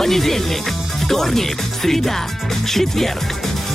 Понедельник, вторник, среда, четверг,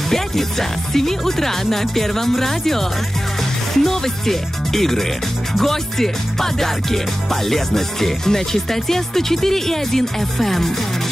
пятница. С 7 утра на Первом радио. Новости, Игры, гости подарки, полезности. на частоте 104,1 FM.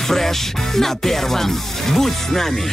Фреш на первом. Будь с нами.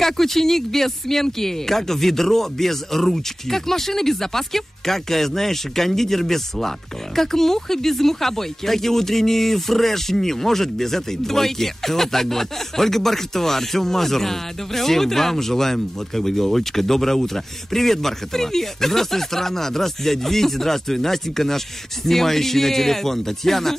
Как ученик без сменки. Как ведро без ручки. Как машина без запаски. Как, э, знаешь, кондитер без сладкого. Как муха без мухобойки. Так и утренний фреш не может без этой Двойки. двойки. Вот так вот. Ольга Бархатова, Артем Мазур. Да, доброе Всем утро. вам желаем, вот как бы говорила Олечка, доброе утро. Привет, Бархатова. Привет. Здравствуй, страна. Здравствуй, дядя Витя. Здравствуй, Настенька наш, снимающий на телефон. Татьяна.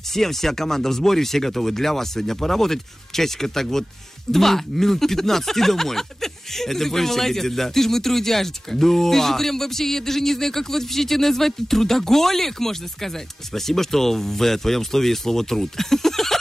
Всем вся команда в сборе. Все готовы для вас сегодня поработать. Часика так вот Два. Минут, минут 15 и домой. Это больше, говорите, да. Ты же мой трудяжечка. Да. Ты же прям вообще, я даже не знаю, как вообще тебя назвать. Трудоголик, можно сказать. Спасибо, что в твоем слове есть слово труд.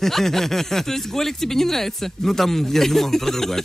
То есть голик тебе не нравится? Ну, там, я думал про другое.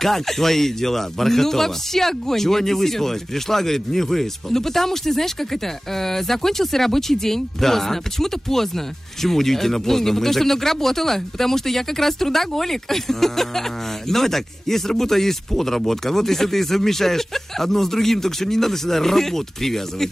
Как твои дела, Бархатова? Ну, вообще огонь. Чего я не серьезно выспалась? говорю. Пришла, говорит, не выспалась. Ну, потому что, знаешь, как это, э, закончился рабочий день Да. поздно. Почему-то поздно. Почему удивительно Э, поздно? Ну, не Мы потому что много работала, потому что я как раз трудоголик. А, Давай так, есть работа, есть подработка. Вот если ты совмещаешь одно с другим, так что не надо сюда работу привязывать.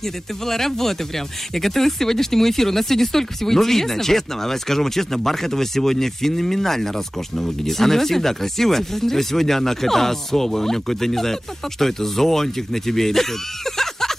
Нет, это была работа прям. Я готовилась к сегодняшнему эфиру. У нас сегодня столько всего Ну, интересного. видно, честно, давай скажу вам честно, Бархатова сегодня феноменально роскошно выглядит. Она Серьезно? всегда красивая, но сегодня она какая-то особая. У нее какой-то, не знаю, что это, зонтик на тебе или что-то.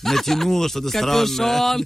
Натянула что-то странное.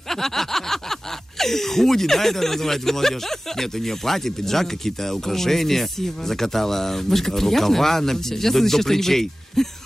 Худи, да, это называется молодежь? Нет, у нее платье, пиджак, какие-то украшения. закатала рукава до, плечей.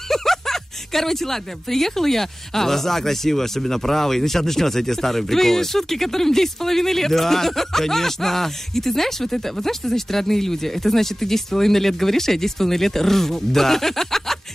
Короче, ладно, приехала я. А, Глаза красивые, особенно правые. Ну, сейчас начнется эти старые Твои приколы. шутки, которым 10 с половиной лет. Да, конечно. И ты знаешь, вот это, вот знаешь, что значит родные люди? Это значит, ты 10 с половиной лет говоришь, а я 10 с половиной лет ржу. Да.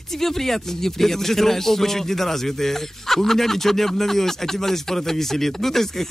Тебе приятно, мне Это приятно, что хорошо. оба чуть недоразвитые. У меня ничего не обновилось, а тебя до сих пор это веселит. Ну, то есть, как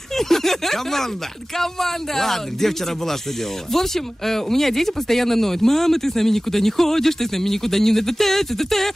команда. Команда! Ладно, где вчера была, что делала? В общем, э, у меня дети постоянно ноют. Мама, ты с нами никуда не ходишь, ты с нами никуда не... Да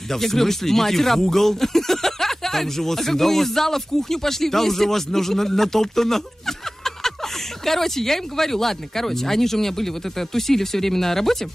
Я в говорю, смысле, мать, в угол. Там же вот А какой у из зала в кухню пошли Там вместе? же у вас уже на- натоптано. Короче, я им говорю, ладно, короче, они же у меня были вот это, тусили все время на работе.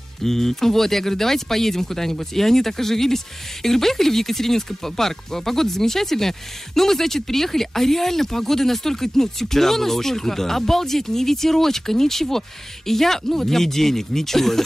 Вот, я говорю, давайте поедем куда-нибудь. И они так оживились. Я говорю, поехали в Екатерининский парк. Погода замечательная. Ну, мы, значит, приехали, а реально погода настолько, ну, тепло настолько. Обалдеть, ни ветерочка, ничего. И я, ну, вот Ни денег, ничего.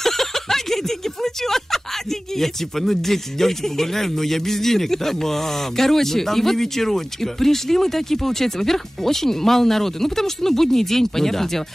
Я деньги получила. Деньги Я типа, ну, дети, идемте погуляем, но я без денег, да, мам. Короче, Ну, там и не вот- вечерочка. пришли мы такие, получается. Во-первых, очень мало народу. Ну, потому что, ну, будний день, понятное да. дело.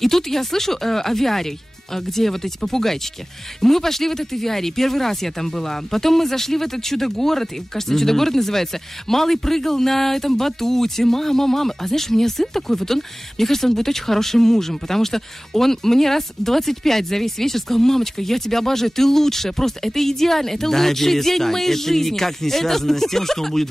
И тут я слышу э, авиарий где вот эти попугайчики. Мы пошли в этот авиарий. Первый раз я там была. Потом мы зашли в этот чудо-город. и, Кажется, чудо-город называется. Малый прыгал на этом батуте. Мама, мама. А знаешь, у меня сын такой, вот он, мне кажется, он будет очень хорошим мужем, потому что он мне раз 25 за весь вечер сказал, мамочка, я тебя обожаю, ты лучшая, просто это идеально, это Да, лучший день перестань. моей это жизни. никак не Это- связано с тем, что он будет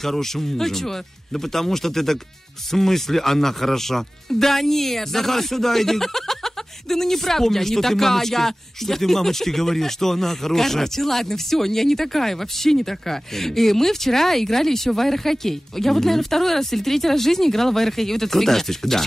хорошим мужем. А чё? Да потому что ты так, в смысле она хороша? Да нет, Захар, сюда иди. да ну неправда, Вспомни, я не такая. мамочке, что ты мамочке говорил, что она хорошая. Короче, ладно, все, я не такая, вообще не такая. И мы вчера играли еще в аэрохоккей. Я вот, наверное, второй раз или третий раз в жизни играла в аэрохоккей. Вот Крутая штучка, да.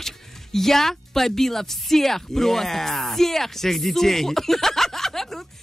Я побила всех просто, Yeah. всех. Всех детей.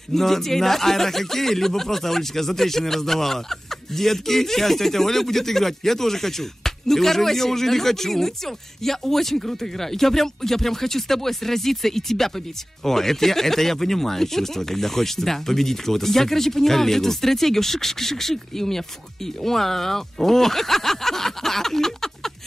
Ну, Но не детей, на да. аэрохоккее, либо просто Олечка затрещины раздавала. Детки, сейчас тетя Оля будет играть. Я тоже хочу. Ну, И уже короче, я уже да не ну, хочу. блин, ну, Тём, я очень круто играю. Я прям, я прям хочу с тобой сразиться и тебя побить. О, это я, это я понимаю чувство, когда хочется Да. победить кого-то. Я, короче, поняла вот коллегу. эту стратегию. Шик-шик-шик-шик. И у меня фух, и вау. О!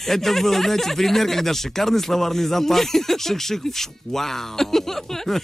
Это был, знаете, пример, когда шикарный словарный запас. Шик-шик. Вау.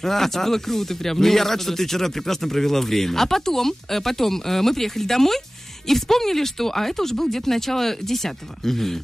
Это было круто прям. Ну, я рад, что ты вчера прекрасно провела время. А потом, э, потом э, мы приехали домой и вспомнили, что... А это уже было где-то начало 10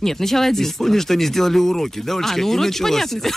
Нет, начало И 11 вспомни, что не сделали уроки, да, Олечка? А, ну уроки понятно.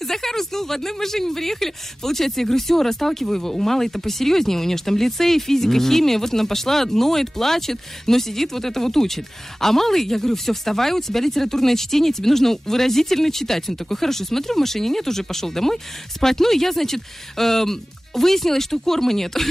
Захар уснул, в одной машине приехали. Получается, я говорю, все, расталкиваю его. У малой это посерьезнее, у нее же там лицей, физика, химия. Вот она пошла, ноет, плачет, но сидит, вот это вот учит. А малый, я говорю, все, вставай, у тебя литературное чтение, тебе нужно выразительно читать. Он такой, хорошо, смотрю, в машине нет, уже пошел домой спать. Ну, и я, значит, эм, выяснилось, что корма нет.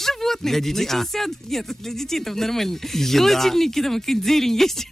животных. Для детей, а. Начался... Нет, для детей там нормально. Еда. Холодильники там какая-то зелень есть.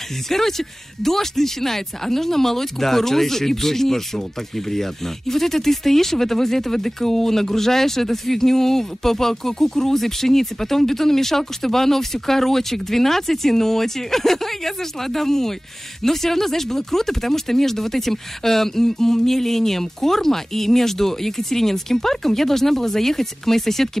Короче, дождь начинается, а нужно молоть Да, кукурузу еще и и дождь пшеницу. пошел, так неприятно. И вот это ты стоишь в это, возле этого ДКУ, нагружаешь эту фигню по, по ку- кукурузой, пшеницей, потом в бетономешалку, чтобы оно все короче, к 12 ночи. Я зашла домой. Но все равно, знаешь, было круто, потому что между вот этим э, мелением корма и между Екатерининским парком я должна была заехать к моей соседке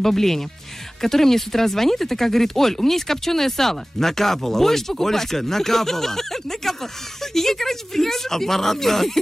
Баблене, которая мне с утра звонит и такая говорит, Оль, у меня есть копченое сало. Накапала, Будешь Оль- покупать? Олечка, накапала. Накапала. И я, короче, прихожу... Аппаратно.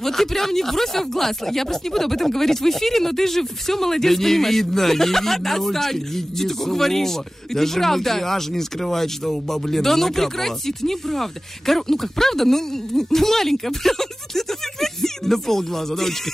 Вот ты прям не бровь, а в глаз. Я просто не буду об этом говорить в эфире, но ты же все Да молодец, не понимаешь. видно, не видно. Олечка, ни, Ты такое говоришь. Это Даже неправда. макияж не скрывает, что у баблены Да ну прекрати, это неправда. Ну как, правда? Ну, ну, маленькая, правда. Это прекрати. На полглаза, да, Олечка?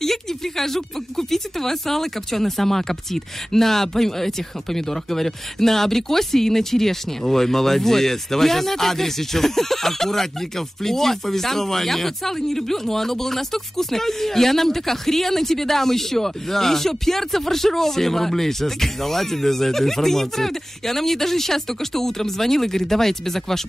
Я к ней прихожу купить этого сала, копченая сама коптит. На этих помидорах, говорю. На абрикосе и на черешне. Ой, молодец. Вот. Давай И сейчас она такая- адрес еще аккуратненько вплети О, в там повествование. я вот сало не люблю, но оно было настолько вкусное. И она мне такая, хрена тебе дам еще. Да. И еще перца фаршированного. 7 рублей сейчас дала тебе за эту информацию. И она мне даже сейчас только что утром звонила и говорит, давай я тебе заквашу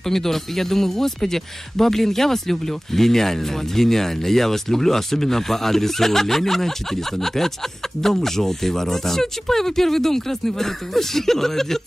помидоров. И я думаю, господи, баблин, я вас люблю. Гениально, Вот. гениально. Я вас люблю, особенно по адресу Ленина, 405, дом Желтые ворота. Все, Чапаева первый дом, Красные ворота. Молодец.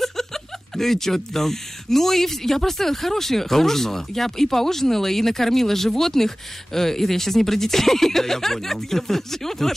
Ну и что ты там? Ну и я просто хороший. Поужинала? хороший- Я и поужинала, и накормила животных. Э, Это я сейчас не про детей. Да, я понял. Я про животных.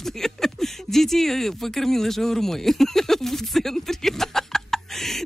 Детей э, покормила шаурмой в центре.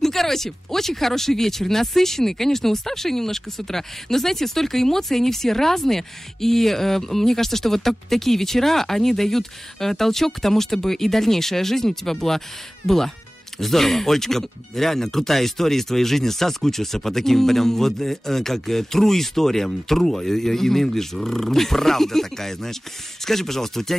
Ну, короче, очень хороший вечер, насыщенный, конечно, уставший немножко с утра, но, знаете, столько эмоций, они все разные, и э, мне кажется, что вот так- такие вечера, они дают э, толчок к тому, чтобы и дальнейшая жизнь у тебя была. была. Здорово. Олечка, реально крутая история из твоей жизни. Соскучился по таким прям вот, э, э, как э, true историям. True, in English. Правда такая, знаешь. Скажи, пожалуйста, у тебя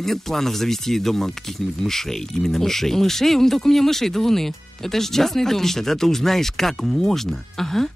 нет планов завести дома каких-нибудь мышей? Именно мышей? Мышей? Только у меня мышей до луны. Это же частный дом. Отлично. Тогда ты узнаешь, как можно Ага.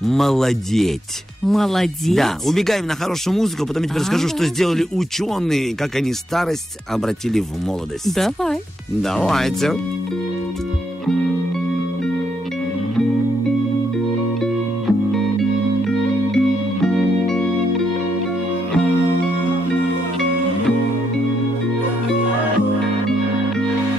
Молодеть. Молодец. Да, убегаем на хорошую музыку, потом я тебе расскажу, что сделали ученые, как они старость обратили в молодость. Давай. Давайте.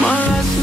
My last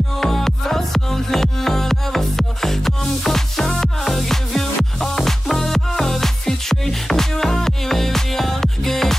treat me right, baby, I'll give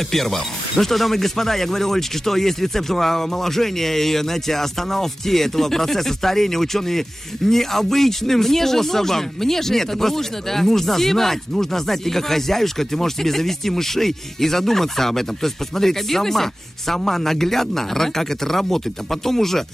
на первом. Ну что, дамы и господа, я говорю Олечке, что есть рецепт омоложения и, знаете, остановки этого процесса старения ученые необычным Мне же способом. нужно, мне же Нет, это нужно, да. Нужно Спасибо. знать, нужно знать, ты как Спасибо. хозяюшка, ты можешь себе завести мышей и задуматься об этом. То есть посмотреть сама, сама наглядно, Ага. как это работает, а потом уже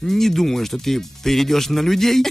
не думаю, что ты перейдешь на людей.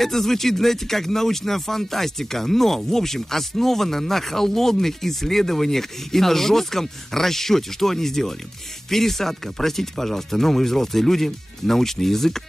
Это звучит, знаете, как научная фантастика. Но, в общем, основано на холодных исследованиях и на Холодных? жестком расчете. Что они сделали? Пересадка, простите, пожалуйста, но мы взрослые люди, научный язык,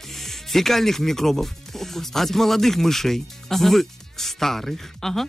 фекальных микробов от молодых мышей в старых Ага.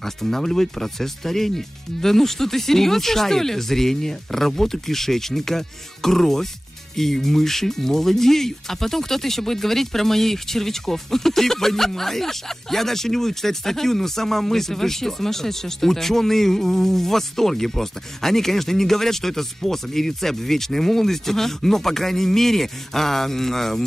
останавливает процесс старения. Да ну что, ты серьезно, улучшает что ли? зрение, работу кишечника, кровь, и мыши молодеют. А потом кто-то еще будет говорить про моих червячков. Ты понимаешь? Я дальше не буду читать статью, но сама мысль, Это вообще что? сумасшедшее что-то. Ученые в восторге просто. Они, конечно, не говорят, что это способ и рецепт вечной молодости, но, по крайней мере, а, а,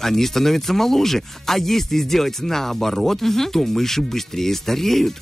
они становятся моложе. А если сделать наоборот, то мыши быстрее стареют.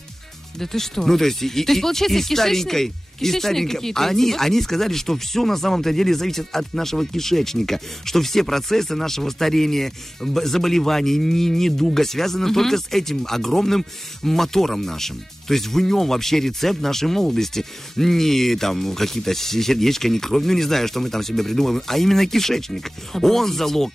Да ты что? Ну, то есть, и, То есть, и- получается, и кишечные- старенькой, и какие-то Они, они сказали, что все на самом-то деле зависит от нашего кишечника, что все процессы нашего старения, заболеваний, ни- недуга связаны только с этим огромным мотором нашим. То есть в нем вообще рецепт нашей молодости. Не там какие-то сердечко, не кровь, ну не знаю, что мы там себе придумываем, а именно кишечник. Он Обалдеть. залог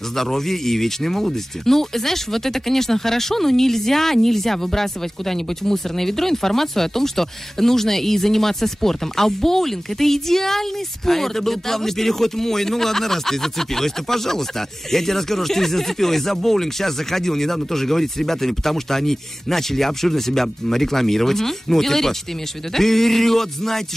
здоровья и вечной молодости. Ну, знаешь, вот это, конечно, хорошо, но нельзя, нельзя выбрасывать куда-нибудь в мусорное ведро информацию о том, что нужно и заниматься спортом. А боулинг это идеальный спорт. А это был для того, плавный чтобы- переход мой. Ну ладно, раз ты зацепилась, то пожалуйста. Я тебе расскажу, что ты зацепилась за боулинг. Сейчас заходил недавно тоже говорить с ребятами, потому что они начали обширно себя м, рекламировать. Ну, Белоречь ты имеешь в виду, да? Вперед, знаете,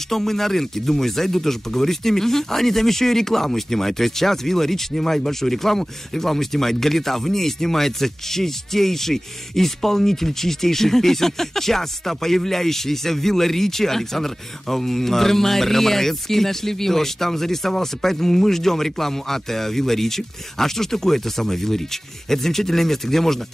что мы на рынке. Думаю, зайду тоже поговорю с ними. А Они там еще и рекламу снимают. То есть сейчас Вилла Рич снимает большую рекламу. Рекламу снимает Галита. В ней снимается чистейший исполнитель чистейших песен, часто появляющийся в Вилла Ричи, Александр эм, Бромарецкий, наш любимый. Тоже там зарисовался. Поэтому мы ждем рекламу от э, Вилла Ричи. А что ж такое это самое Вилла Ричи? Это замечательное место, где можно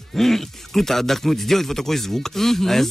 круто отдохнуть, сделать вот такой звук, э,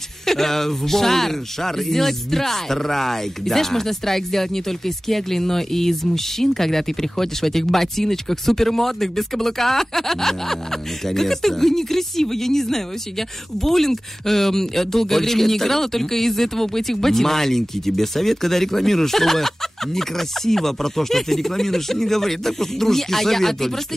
закинуть э, в Шар. шар и Сделать страйк. страйк, И да. знаешь, можно страйк сделать не только из кеглей, но и из мужчин, когда ты приходишь в этих ботиночках супермодных, без каблука. Да, Как это некрасиво, я не знаю вообще. Я в боулинг э, долгое Олечка, время не играла только из этого этих ботинок. Маленький тебе совет, когда рекламируешь слово некрасиво про то, что ты рекламируешь, не говори. Так просто дружеский Не, а, я- совет. а ты просто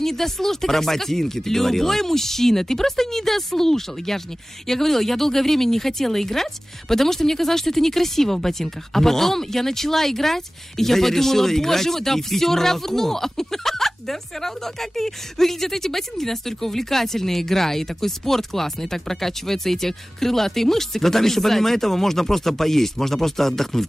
не дослушал. Ты Про как- ботинки ты Любой говорила. мужчина, ты просто не дослушал. Я же не... Я говорила, я долгое время не хотела играть, потому что мне казалось, что это некрасиво в ботинках. А Но? потом я начала играть, и Когда я я подумала, боже мой, да все молоко. равно. Да все равно, как и выглядят эти ботинки, настолько увлекательная игра, и такой спорт классный, так прокачиваются эти крылатые мышцы. Но там еще помимо этого можно просто поесть, можно просто отдохнуть,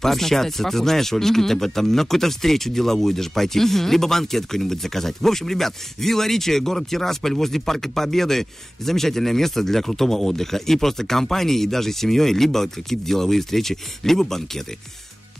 пообщаться. ты знаешь, Олечка, типа, там, на какую-то встречу деловую даже пойти, либо банкет какой-нибудь заказать. В общем, ребят, Вилла Ричи, город Тирасполь, возле Парка Победы. Замечательное место для крутого отдыха. И просто компании, и даже семьей, либо какие-то деловые встречи, либо банкеты.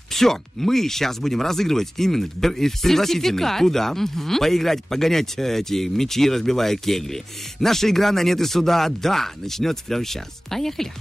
Все, мы сейчас будем разыгрывать именно пригласительный Сертификат. туда, поиграть, погонять э, эти мячи, разбивая кегли. Наша игра на нет и суда, да, начнется прямо сейчас. Поехали.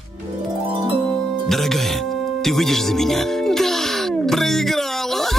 Дорогая, ты выйдешь за меня? Да. Проиграла.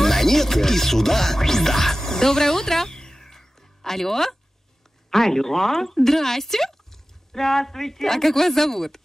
На нет и сюда. Да. Доброе утро. Алло. Алло, Здрасте. здравствуйте. А как вас зовут?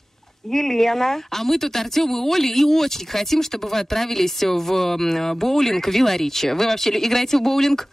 Елена. А мы тут Артем и Оля и очень хотим, чтобы вы отправились в боулинг Вилла Ричи. Вы вообще играете в боулинг?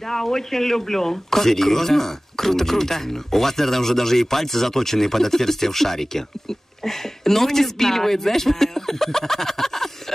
Да, очень люблю. Как Серьезно? Круто, круто. Удивительно. У вас, наверное, уже даже и пальцы заточенные под отверстие в шарике. Ногти Ну, не спиливает, знаю, знаешь?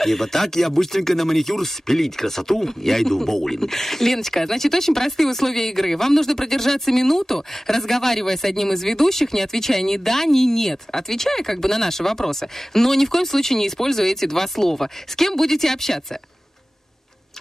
не. И вот так я быстренько на маникюр спилить красоту, я иду в боулинг. Леночка, значит, очень простые условия игры. Вам нужно продержаться минуту, разговаривая с одним из ведущих, не отвечая ни да, ни нет. Отвечая как бы на наши вопросы. Но ни в коем случае не используя эти два слова. С кем будете общаться?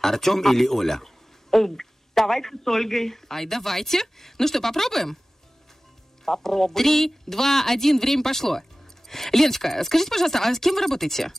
Артем или Оля? Э, Давайте с Ольгой Ай, давайте. Ну что, попробуем? попробуем. Три, два, один, время пошло. Леночка, скажите, пожалуйста, а с кем вы работаете?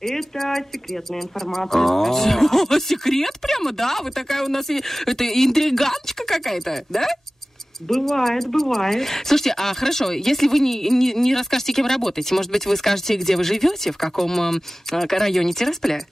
Это секретная информация. О, секрет прямо, да? Вы такая у нас, это интриганочка какая-то, да? Бывает, бывает. Слушайте, а хорошо, если вы не, не, не расскажете, кем работаете, может быть, вы скажете, где вы живете, в каком э, э, районе Тирасполя?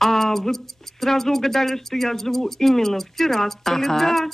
А вы сразу угадали, что я живу именно в Тирасполе, Ага. да?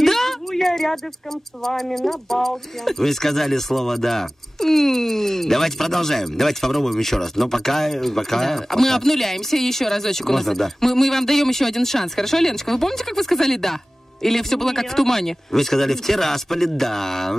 И живу я рядышком с вами, на Балке. Вы сказали слово «да». Давайте продолжаем. Давайте попробуем еще раз. Но пока... пока, Да. пока. Мы обнуляемся еще разочек. У Можно, нас, да. мы, мы вам даем еще один шанс. Хорошо, Леночка? Вы помните, как вы сказали «да»? Или все было как в Нет. тумане? Вы сказали в Тирасполе «да».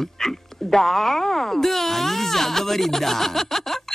Да. Да. А нельзя говорить «да».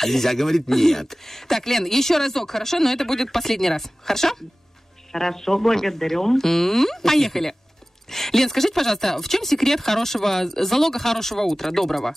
Нельзя говорить «нет». Так, Лен, еще разок, хорошо? Но это будет последний раз. Хорошо? Хорошо, благодарю. Поехали. Лен, скажите, пожалуйста, в чем секрет хорошего, залога хорошего утра, доброго?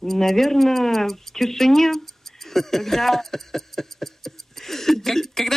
Наверное, в тишине, когда,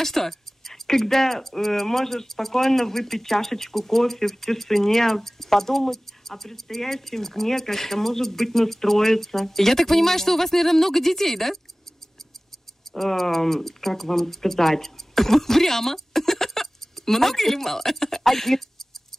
что? когда э, можешь спокойно выпить чашечку кофе в тишине, подумать о предстоящем дне, как-то, может быть, настроиться. Я так понимаю, что у вас, наверное, много детей, да? Эм, как вам сказать? Прямо. Много или мало? Один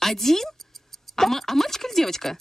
Один? А, ма- а мальчик или девочка?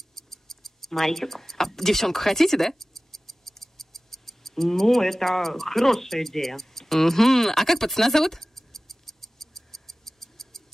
мальчик. А девчонку хотите, да? Ну, это хорошая идея. Мгм. А как пацана зовут?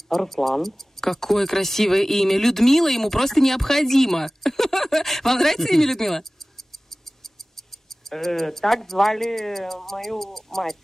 Руслан. Какое красивое имя. Людмила ему просто необходимо. Вам нравится имя Людмила? Э, так звали мою мать.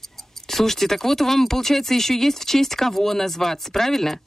Слушайте, так вот вам, получается, еще есть в честь кого назваться, правильно?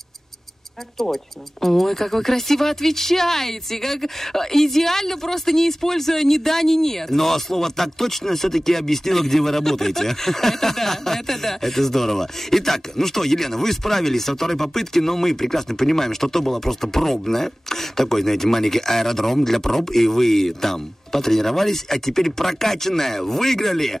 Так точно. Ой, как вы красиво отвечаете, как э, идеально, просто не используя ни да, ни нет. Но слово «так точно» все-таки объяснило, где вы работаете. Это да, это да. Это здорово. Итак, ну что, Елена, вы справились со второй попытки, но мы прекрасно понимаем, что то было просто пробное. Такой, знаете, маленький аэродром для проб, и вы там потренировались, а теперь прокачанная, выиграли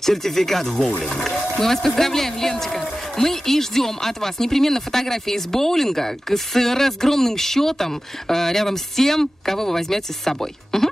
сертификат в боулинг. Мы вас поздравляем, Леночка. Мы и ждем от вас непременно фотографии из боулинга с разгромным счетом э, рядом с тем, кого вы возьмете с собой. Мгм.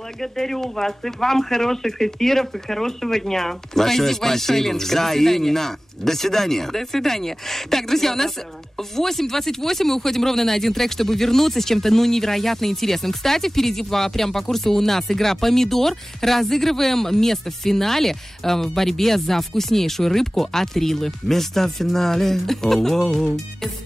Благодарю вас. И вам хороших эфиров и хорошего дня. Большое Спасибо большое, спасибо. Леночка. До свидания. Взаимно. До свидания. До свидания. Так, друзья, у нас Доброго. 8.28, мы уходим ровно на один трек, чтобы вернуться с чем-то, ну, невероятно интересным. Кстати, впереди по- прямо по курсу у нас игра «Помидор». Разыгрываем место в финале э, в борьбе за вкуснейшую рыбку от Рилы. Место в финале. Оу-оу. If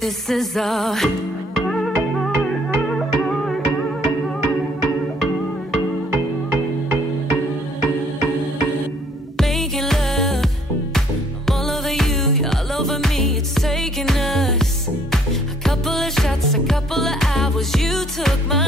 this couple of hours. You took my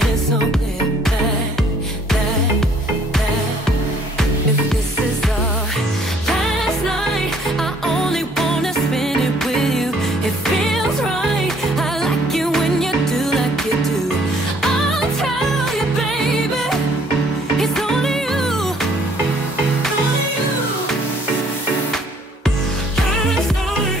Stars, sorry.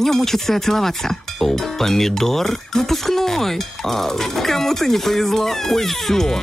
Нем учатся целоваться. О, помидор? Выпускной. А, Кому-то не повезло. ой, все.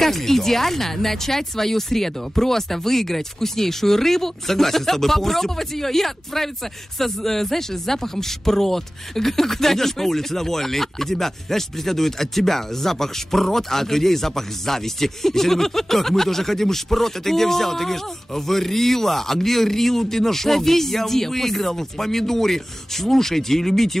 Как идеально начать свою среду. Просто выиграть вкуснейшую рыбу. Согласен с тобой полностью. Попробовать ее и отправиться со, э, знаешь, с запахом шпрот. Идешь по улице довольный, и тебя, знаешь, преследует от тебя запах шпрот, а от людей запах зависти. И все думают, как мы тоже хотим шпрот, ты где взял? Ты говоришь, в Рила. А где Рилу ты нашел? Да Я выиграл в помидоре. Слушайте и любите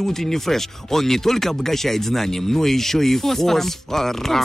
утренний фреш. Он не только обогащает знанием, но еще и Фосфором.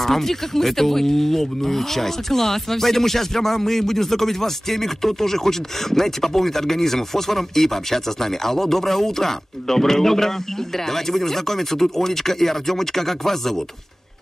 смотри, как мы с тобой. Лобную А, часть. класс, вообще. Поэтому сейчас прямо мы будем знакомить вас с теми, кто тоже хочет, знаете, пополнить организм фосфором и пообщаться с нами. Алло, доброе утро. Доброе утро. Давайте будем знакомиться. Тут Олечка и Артемочка. Как вас зовут?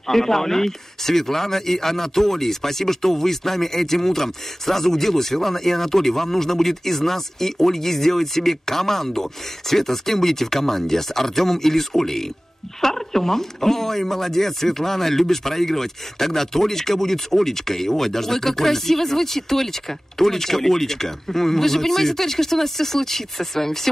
Анатолий. Светлана и Анатолий. Спасибо, что вы с нами этим утром. Сразу к делу. Светлана и Анатолий, вам нужно будет из нас и Ольги сделать себе команду. Света, с кем будете в команде? С Артемом или с Олей? С Артемом. Ой, молодец, Светлана, любишь проигрывать. Тогда Толечка будет с Олечкой. Ой, даже Ой, как прикольно. красиво звучит, Толечка. Толечка. Олечка. Ой, Вы же понимаете, Толечка, что у нас все случится с вами, все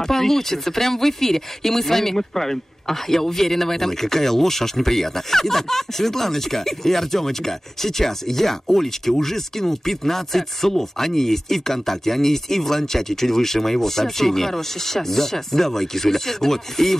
Отлично. получится, прямо в эфире. И мы с Мы, вами... мы справимся. А, я уверена в этом. Ой, какая ложь, аж неприятно. Итак, Светланочка и Артемочка, сейчас я Олечке уже скинул 15 слов. Они есть и ВКонтакте, они есть и в ланчате, чуть выше моего Сейчас, мой сообщения. хороший, сейчас, Да, сейчас. Давай, кисуля. Сейчас, вот, и,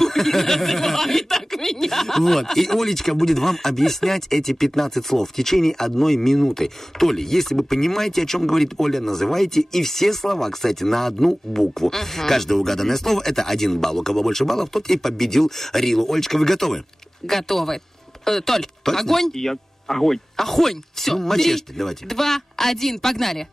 вот, и Олечка будет вам объяснять эти 15 слов в течение одной минуты. Толя, если вы понимаете, о чем говорит Оля, называйте и все слова, кстати, на одну букву. Каждое угаданное слово – это один балл. У кого больше баллов, тот и победил Рилу. Олечка, вы готовы? Готовы. Э, Толь, Точно? огонь, Я... Огонь. огонь. Все, Ну, мочешьте, давайте. два, один, погнали.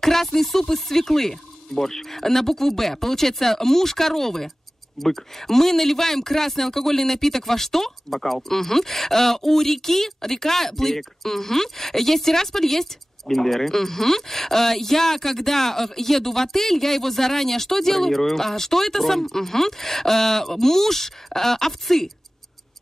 Красный суп из свеклы Борщ. на букву «Б». Получается, муж коровы. Бык. Мы наливаем красный алкогольный напиток во что? Бокал. Мгм. Э, у реки, река... плы- Берег. Мгм. Есть Тирасполь, есть? Бендеры. Мгм. Э, я, когда э, еду в отель, я его заранее что делаю? А, что это Бронь. сам? Мгм. Э, муж э, овцы.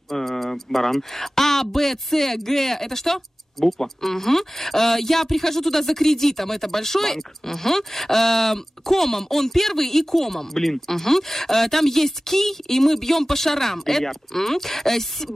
Э, баран. А, Б, С, Г, это что? Буква. Мгм. Э, я прихожу туда за кредитом, это большой. Банк. Мгм. Э, комом, он первый и комом. Блин. Мгм. Э, там есть кий, и мы бьем по шарам. Это, Бильярд. м, э, си-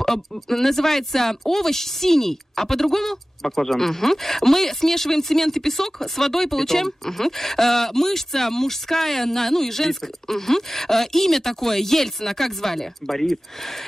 э, называется овощ синий, а по-другому? Баклажан. Мгм. Мы смешиваем цемент и песок с водой, получаем Мгм. Э, мышца мужская, на, ну и женская. Мгм. Э, имя такое Ельцина, как звали? Борис.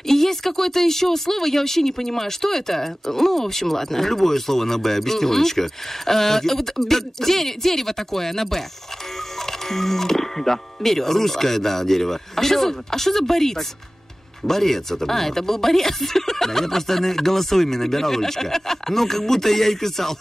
И есть какое-то еще слово, я вообще не понимаю, что это. Ну, в общем, ладно. Любое слово на «Б», объясни, Мгм. Олечка. Э, Так, вот бе- дере- дерево такое на Б. Да. Береза. была. Русское, да, дерево. А что за, а за борец? Борец это был. А, это был борец. Да, я просто голосовыми набирал, Олечка. Ну, как будто я и писал.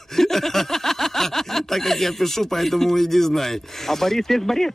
Так как я пишу, поэтому иди знай. А Борис есть Борис.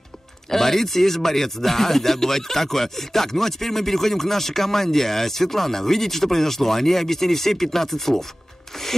Борец есть борец, да, да, бывает такое. Так, ну а теперь мы переходим к нашей команде. Э, Светлана, видите, что произошло? Они объяснили все 15 слов.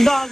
Да,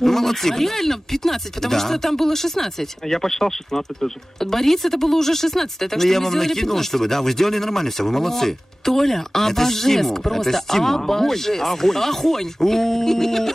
Ну, молодцы. А реально 15, потому Да. что там было 16. Я посчитал 16 тоже. Борец это было уже 16, так Ну, что я мы вам сделали накинул, 15. чтобы, да, вы сделали нормально все, вы молодцы. Толя, Это обожеск просто. это стимул. Обожеск. Огонь, Огонь.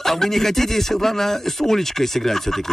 А вы не хотите, Светлана, с Олечкой сыграть все-таки?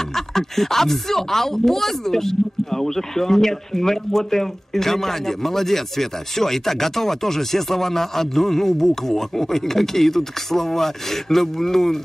А все, а поздно уж. А уже все. Нет, мы работаем Команде. Молодец, Света. Все, итак, готово тоже все слова на одну ну, букву. Ой, какие тут слова. Ну, ну,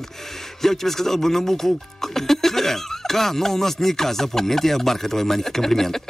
я бы тебе сказал бы на букву К. К, но у нас не К, запомни. Это я бархатовый маленький комплимент.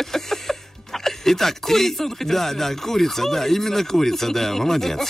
Итак, три... Курица он хотел Да, сказать. да, курица, да, именно курица, да, молодец.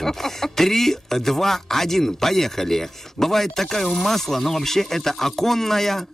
Три, два, один, поехали. Бывает такая у масла, но вообще это оконная...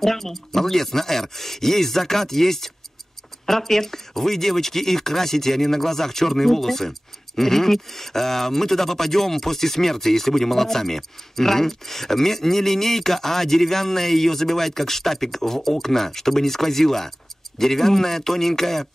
Рано. Молодец, на «Р». Есть закат, есть Рассвет. вы, девочки, их красите, они на глазах черные волосы. Э, Мы туда попадем после смерти, если будем молодцами. Не линейка, а деревянная ее забивает как штапик в окна, чтобы не сквозило. Деревянная, тоненькая.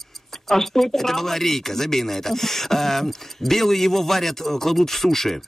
А что это? Это была рейка, забей на это. Э, Белый его варят, э, кладут в суши.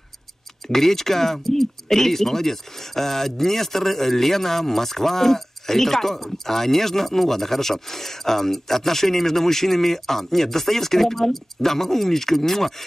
Гречка, рис, молодец. Днестр, Лена, Москва. Это Река. что? А, нежно? Ну ладно, хорошо. А, отношения между мужчинами... А, нет, Достоевский... Роман. Да, умничка.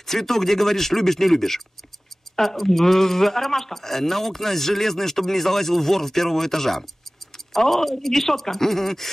Цветок, где говоришь, любишь, не любишь. А, Ромашка. Э, На окна железные, чтобы не залазил вор в первого этажа. О, решетка.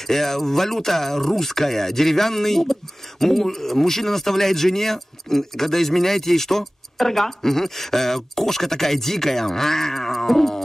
Э, Валюта русская, деревянный. Му- Мужчина наставляет жене, когда изменяет ей что? Рога. Мгм. Э, Кошка такая дикая.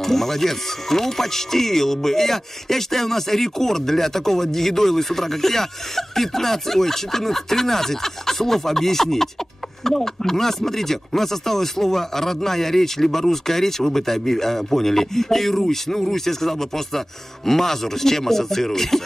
Молодец. Ну, почти лбы. И Я, я считаю, у нас рекорд для такого дигидойла с утра, как я. 15, ой, 14, 13 слов объяснить. У нас, смотрите, у нас осталось слово родная речь, либо русская речь, вы бы это э, поняли. И Русь. Ну, Русь, я сказал бы просто Мазур, с чем ассоциируется.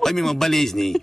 Помимо болезней.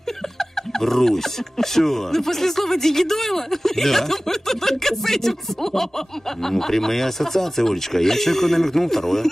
Русь. Все. Ну, после слова Дигидойла, я Да. думаю, это только с этим словом. Ну, прямые ассоциации, Олечка. Я человеку намекнул второе.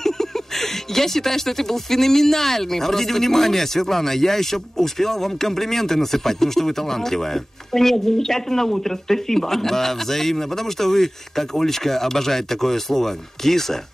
Я считаю, что это был феноменальный Обратите внимание, Светлана, я еще успевал вам комплименты насыпать, потому что вы талантливая. Нет, замечательное утро, спасибо. Да, взаимно. Потому что вы, как Олечка обожает такое слово, киса.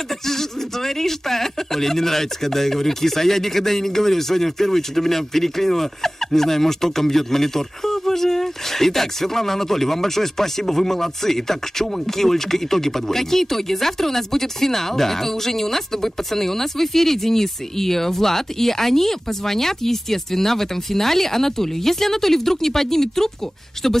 Да Что ты творишь-то? Оле не нравится, когда я говорю киса. А я никогда не говорю. Сегодня впервые что-то меня переклинило. Не знаю, может, током бьет монитор. О, боже. Итак, Светлана Анатольевна, вам большое спасибо, вы молодцы. Итак, что мы, какие, Олечка, итоги подводим? Какие итоги? Завтра у нас будет финал. Да. Это уже не у нас, это будет пацаны. У нас в эфире Денис и Влад. И они позвонят, естественно, в этом финале Анатолию. Если Анатолий вдруг не поднимет трубку, чтобы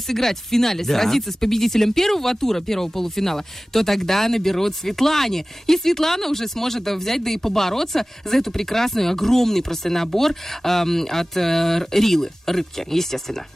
сыграть в финале, Да. сразиться с победителем первого тура, первого полуфинала, то тогда наберут Светлане. И Светлана уже сможет э, взять, да и побороться за эту прекрасную, огромный просто набор эм, от э, Рилы, рыбки, естественно.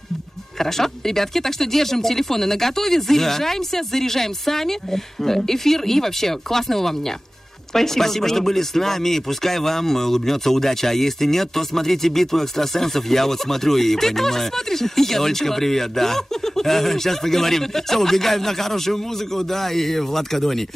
Хорошо, ребятки, так что держим телефоны на готове, заряжаемся, заряжаем сами э, эфир и вообще классного вам дня. Спасибо. Спасибо, что были с нами. Пускай вам улыбнется удача. А если нет, то смотрите битву экстрасенсов. Я вот смотрю и Ты тоже понимаю. смотришь? Олечка, привет, да. Сейчас поговорим. Все, убегаем на хорошую музыку, да, и Влад Кадони.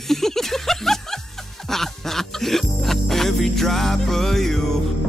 Every drop of you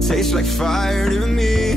tastes like fire to me.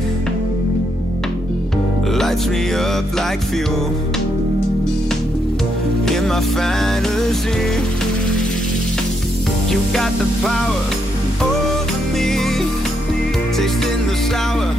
Lights me up like fuel in my fantasy. You got the power over me, tasting the sour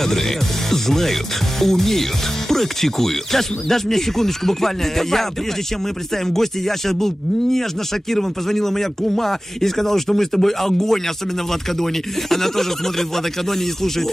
кадры знают, умеют, практикуют. Сейчас, дашь мне секундочку буквально. Давай, я, давай. прежде чем мы представим гостя, я сейчас был нежно шокирован. Позвонила моя кума и сказала, что мы с тобой огонь, особенно Влад Кадони. Она тоже смотрит Влада Кадони и слушает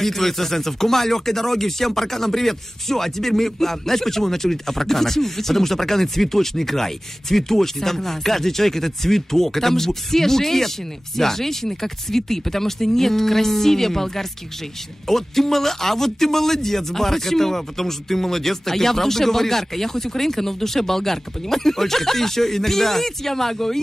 битвы экстрасенсов. Кума, легкой дороги, всем парканам привет. Все, а теперь мы... а, знаешь, почему мы начали говорить о парканах? почему, почему? Потому что парканы цветочный край. Цветочный. Там каждый человек это цветок. Там это же все букет. женщины, все Да. женщины как цветы, потому что нет красивее болгарских женщин. Вот ты мало... А вот ты молодец, А Бархатова, почему? Потому что ты молодец, так а ты я в душе говоришь. болгарка. Я хоть украинка, но в душе болгарка, понимаешь? Олечка, ты еще иногда... Пилить я могу. И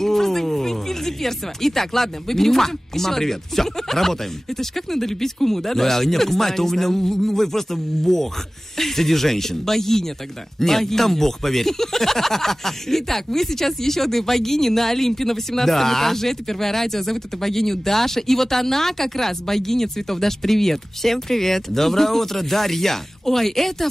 просто Персова. Итак, ладно, мы переходим Кума, привет. Все, работаем. Это ж как надо любить куму, да, Ну, а, Нет, кума, это у меня ну, вы просто бог среди женщин. Богиня тогда. Нет, там бог, поверь. Итак, вы сейчас еще одной богини на Олимпе на 18 Да. этаже. Это первое радио. Зовут эту богиню Даша. И вот она как раз богиня цветов. Даш, привет. Всем привет. Доброе утро, Дарья. Ой, это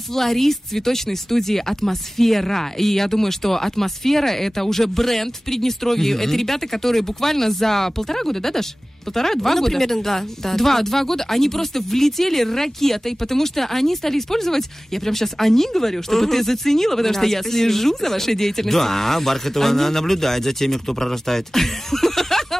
флорист цветочной студии «Атмосфера». И я думаю, что «Атмосфера» — это уже бренд в Приднестровье. Это ребята, которые буквально за полтора года, да, Даш? Полтора, два ну, года? примерно, да. да Два, два года, они просто влетели ракетой, потому что они стали использовать, я прям сейчас они говорю, чтобы Мгм. ты заценила, потому Да, что я спасибо, слежу за спасибо. вашей деятельностью. Да, Бархатова Они- наблюдает за теми, кто прорастает.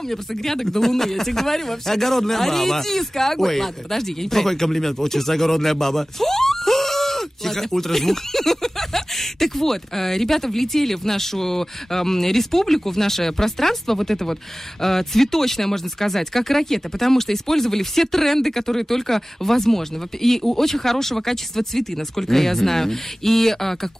У меня просто грядок до луны, я тебе говорю вообще. Огородная а баба. редиска, огонь. Ой, Ладно, подожди, я не Какой комплимент получился, огородная баба. Тихо, ультразвук. Так вот, э, ребята влетели в нашу эм, республику, в наше пространство, вот это вот э, цветочное, можно сказать, как ракета, потому что использовали все тренды, которые только возможны. Во- И у очень хорошего качества цветы, насколько я знаю. И э, как,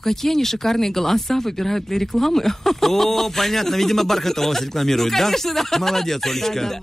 какие они шикарные голоса выбирают для рекламы. О, понятно, видимо, Бархатова вас рекламирует, Ну, да? конечно, да. Молодец, Олечка.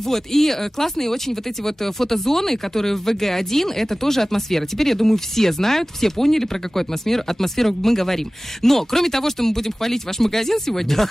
Вот, и классные очень вот эти вот фотозоны, которые в ВГ-1, это тоже атмосфера. Теперь, я думаю, все знают, все поняли, про какую атмосферу, атмосферу мы говорим. Но, кроме того, что мы будем хвалить ваш магазин сегодня,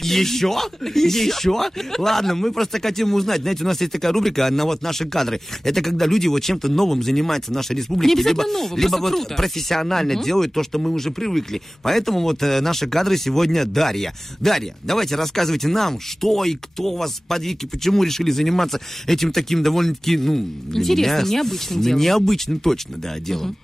Еще? Еще? Ладно, мы просто хотим узнать. Знаете, у нас есть такая рубрика на вот наши кадры. Это когда люди вот чем-то новым занимаются в нашей республике. Либо, новым, либо вот круто. профессионально делают то, что мы уже привыкли. Поэтому вот э, наши кадры сегодня Дарья. Дарья, давайте рассказывайте нам, что и кто вас подвиг, и почему решили заниматься этим таким довольно-таки, ну... Интересным, меня- необычным ну, делом. Необычным точно, да, делом.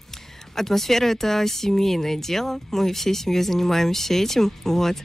Атмосфера — это семейное дело. Мы всей семьей занимаемся этим. Вот.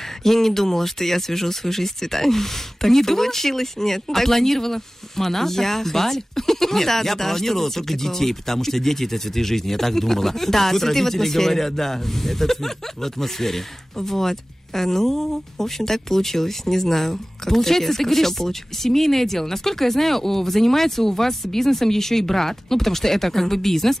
Я не думала, что я свяжу свою жизнь с цветами. Так Не думала? получилось. Нет. ну а так- планировала Моната, Я Баль. Ну Нет, да, я да, планировала только типа такого. детей, потому что дети это цветы жизни, я так думала. Да, Тут цветы в атмосфере. говорят, да, это в атмосфере. Вот. Э, Ну, в общем, так получилось. Не знаю, как Получается, ты говоришь, все получилось. семейное дело. Насколько я знаю, занимается у вас бизнесом еще и брат, ну, потому что это как бы бизнес.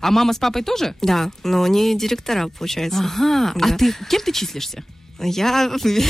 А мама с папой тоже? Да, но не директора, получается. Ага. А Да. ты кем ты числишься? Я, Туда-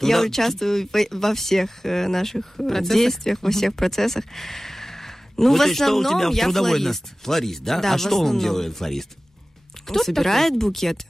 я участвую во, всех э, наших э, Процессах? действиях, во всех процессах. Ну, Вот в и что у тебя основном в я трудовой флорист. Флорист, да? Да, а что он основном. делает, флорист? Кто ты собирает букеты.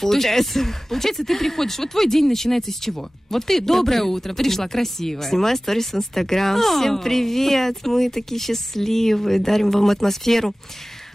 Получается. Получается, ты приходишь, вот твой день начинается с чего? Вот ты, доброе утро, пришла красивая. Снимаю сторис в Инстаграм. А. Всем привет, мы такие счастливые, дарим вам атмосферу.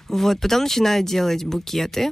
Вот, потом начинаю делать букеты,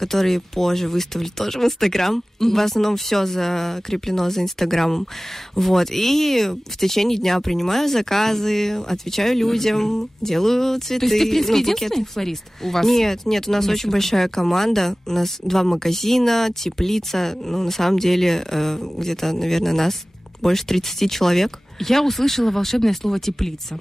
которые позже выставлю тоже в Инстаграм. В основном все закреплено за Инстаграмом. Вот, и в течение дня принимаю заказы, отвечаю людям, делаю цветы. То есть ты, в принципе, ну, единственный флорист у вас? Нет, нет, у нас Несколько. очень большая команда. У нас два магазина, теплица. Ну, на самом деле, э, где-то, наверное, нас больше 30 человек. Я услышала волшебное слово «теплица»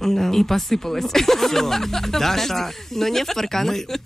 Да. и посыпалась. Все, Даша, Но не в парканах. мы...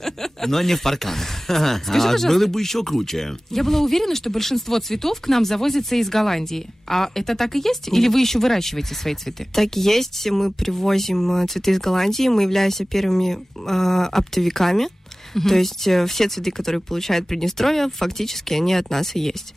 Но не в парканах. Скажи, А пожалуйста. было бы еще круче. Я была уверена, что большинство цветов к нам завозится из Голландии. А это так и есть? Или вы еще выращиваете свои цветы? Так и есть, мы привозим э, цветы из Голландии, мы являемся первыми э, оптовиками. То есть э, все цветы, которые получает Приднестровье, фактически они от нас и есть.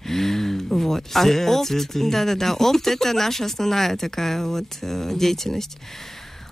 Вот. А Все опт, цветы. да-да-да, опт это наша основная такая вот э, деятельность.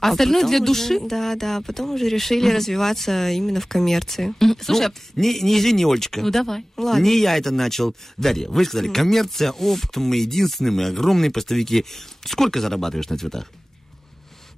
А остальное потом для уже- души? Да, да, потом уже решили развиваться именно в коммерции. Мгм. Слушай, Ну, не, не извини, Олечка. ну давай. Ладно. Не я это начал. Дарья, вы сказали, коммерция, опыт, мы единственные, мы огромные поставщики. Сколько зарабатываешь на цветах?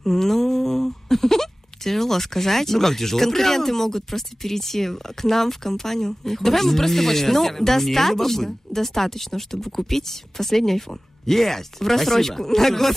Ну, тяжело сказать. Ну, как тяжело? Конкуренты Прямо? могут просто перейти к нам в компанию. Не Давай мы просто Нет. Ну, сделаем. достаточно, любопытно. достаточно, чтобы купить последний iPhone. Есть! В рассрочку Спасибо. на год.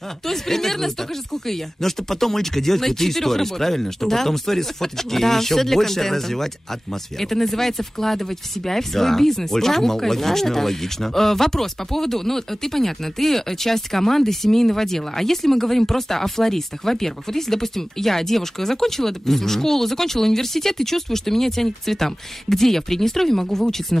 То есть примерно столько же, сколько и я. Но что потом, Олечка, делать На крутые четырех сторис, работах. правильно? Что Да. потом сторис, фоточки Да, и всё еще больше развивать атмосферу. Это называется вкладывать в себя и в свой бизнес. Логично, логично. Э, Вопрос по поводу, ну, ты понятно, ты э, часть команды семейного дела. А если мы говорим просто о флористах, во-первых, вот если, допустим, я девушка закончила, допустим, школу, закончила университет и чувствую, что меня тянет к цветам, где я в Приднестровье могу выучиться на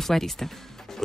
флориста?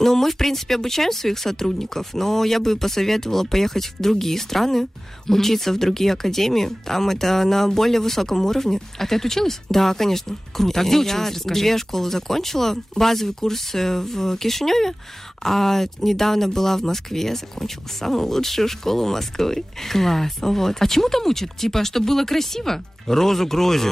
Ну, мы, в принципе, обучаем своих сотрудников, но я бы посоветовала поехать в другие страны, Мгм. учиться в другие академии. Там это на более высоком уровне. А ты отучилась? Да, конечно. Круто. А где я училась, расскажи? две школы закончила. Базовый курс в Кишиневе, а недавно была в Москве, закончила самую лучшую школу Москвы. Класс. Вот. А чему там учат? Типа, чтобы было красиво? Розу к розе.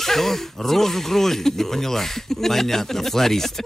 Что? Розу к розе. Не поняла. Понятно. Флорист.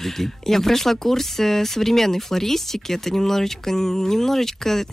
Прикинь. Я прошла курс э, современной флористики. Это немножечко, немножечко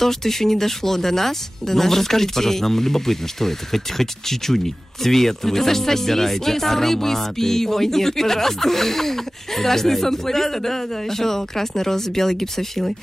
то, что еще не дошло до нас, до Ну, наших расскажите, детей. пожалуйста, нам любопытно, что это? Хоть, хоть чуть-чуть цвет Ну, вы это там же сосиски подбираете, с рыбой, с ароматы. пивом. Ой, нет, пожалуйста. Страшный сон флориста, Да, да? да. Еще красная роза с белой гипсофилой.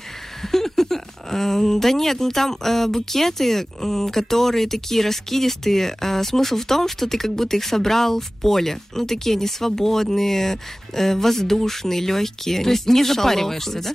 Эм, Да нет, ну там э, букеты, которые такие раскидистые. Э, Смысл в том, что ты как будто их собрал в поле. Ну, такие они свободные, э, воздушные, легкие. То есть не запариваешься, да?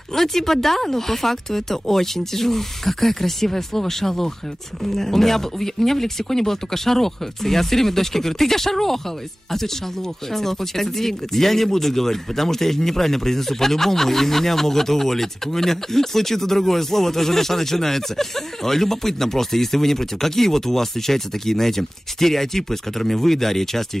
Ну, типа да, но по факту это очень тяжело. Какое красивое слово «шалохаются». Да. У, меня, б- у меня в лексиконе было только «шарохаются». Я все время дочке говорю, ты где шарохалась? А тут «шалохаются». Шалох, получается так двигаться. Я не буду говорить, потому что я неправильно произнесу по-любому, и меня могут уволить. У меня случится другое слово, тоже наша начинается. А, Любопытно просто, если вы не против. Какие вот у вас встречаются такие, знаете, стереотипы, с которыми вы, Дарья, чаще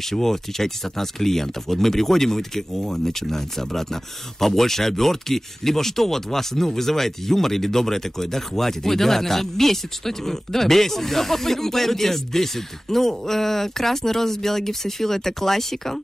всего встречаетесь от нас клиентов? Вот мы приходим, и вы такие, о, начинается обратно побольше обертки. Либо что вот вас, ну, вызывает юмор или доброе такое, да хватит, Ой, да ребята. ладно, же бесит, что тебе? Давай. Бесит, да. Что тебя бесит? Ну, э, красная роза с белой гипсофилой это классика.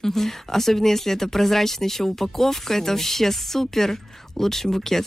Особенно если это прозрачная еще упаковка. Это вообще супер лучший букет.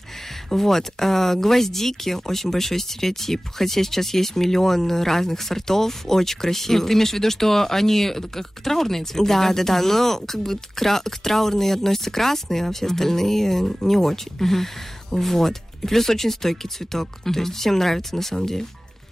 Вот. э, гвоздики очень большой стереотип. Хотя сейчас есть миллион разных сортов, очень Ну, красивых. ты имеешь в виду, что они как траурные цветы? Да, да, да. Но как бы к траурные относятся красные, а все остальные не очень. Мгм. Вот. И плюс очень стойкий цветок. То есть всем нравится на самом деле.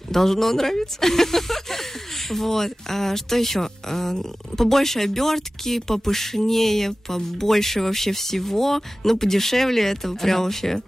Должно нравиться. Вот. А что еще? А, Побольше обертки, попышнее, побольше вообще всего. Ну, подешевле это прям вообще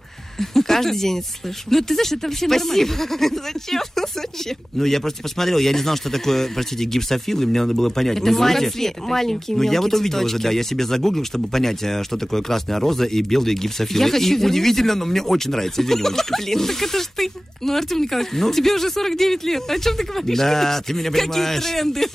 каждый день это слышу. Ну, ты знаешь, это вообще Спасибо. нормально. Зачем? Зачем? Ну, я просто посмотрел, я не знал, что такое, простите, гипсофил, и мне надо было понять. Это маленькие. Маленькие Ну, я вот увидел уже, да, я себе загуглил, чтобы понять, э, что такое красная роза и белые гипсофилы. Я хочу и удивительно, но мне очень нравится. Блин. Так это ж ты. Ну, Артем Николаевич, Ну. тебе уже 49 лет. О чем ты говоришь? Да, ты меня понимаешь. Какие тренды?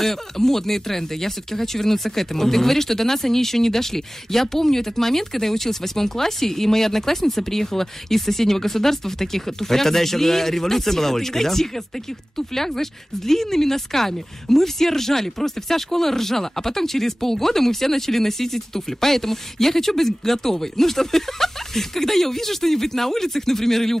Э, Модные тренды. Я все-таки хочу вернуться к этому. Ты говоришь, что до нас они еще не дошли. Я помню этот момент, когда я училась в восьмом классе, и моя одноклассница приехала из соседнего государства в таких туфлях. Это тогда с еще длин- когда революция Да была, тихо Олечка, да? Тихо, с таких туфлях, знаешь, с длинными носками. Мы все ржали, просто вся школа ржала. А потом через полгода мы все начали носить эти туфли. Поэтому я хочу быть готовой. Ну, чтобы... Когда я увижу что-нибудь на улицах, например, или у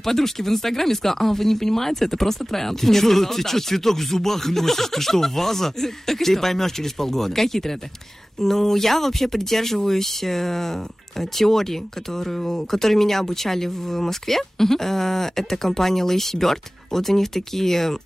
подружки в Инстаграме, сказала, а, вы не понимаете, это просто тренд. Ты что, цветок в зубах носишь? Ты что, ваза? Ты поймешь через полгода. Какие тренды? Ну, я вообще придерживаюсь э, теории, которую, которой меня обучали в Москве. Э, это компания Lacey Bird. Вот у них такие,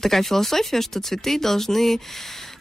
такая философия, что цветы должны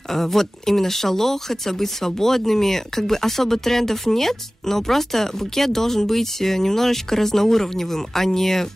э, вот именно шалохаться, быть свободными. Как бы особо трендов нет, но просто букет должен быть э, немножечко разноуровневым, а не э,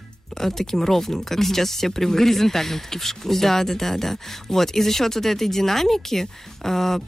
таким ровным, как сейчас все привыкли. Горизонтальным такие в ш- все. Да, да, да, да. Вот. И за счет вот этой динамики э,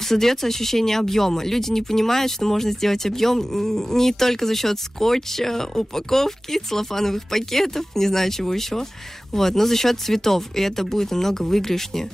создается ощущение объема. Люди не понимают, что можно сделать объем не только за счет скотча, упаковки, целлофановых пакетов, не знаю чего еще. Вот, но за счет цветов. И это будет намного выигрышнее.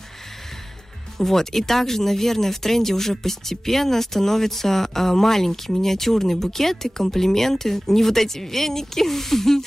Вот. И также, наверное, в тренде уже постепенно становятся э, маленькие миниатюрные букеты, комплименты, не вот эти веники.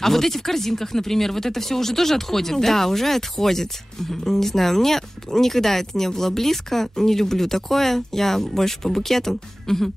А вот эти в корзинках, например, вот это все уже тоже отходит, да? Да, уже отходит. Не знаю, мне никогда это не было близко, не люблю такое. Я больше по букетам. Мгм.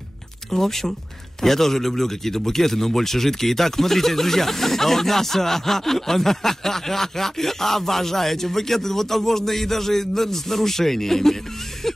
В общем, Я тоже люблю какие-то букеты, но больше жидкие. Итак, смотрите, друзья, а у нас... а, он- Обожаю эти букеты. Вот там можно и даже с нарушениями.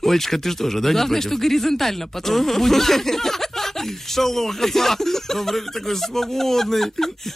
Олечка, ты что же, да, Главное, что горизонтально потом будет. Шалохаться. Такой свободный.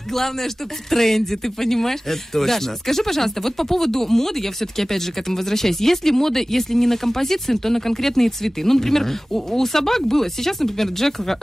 Главное, что в тренде, ты понимаешь? Это точно. Даша, скажи, пожалуйста, вот по поводу моды, я все-таки опять же к этому возвращаюсь. Если мода, если не на композиции, то на конкретные цветы. Ну, например, у, у собак было, сейчас, например, Джек Ра-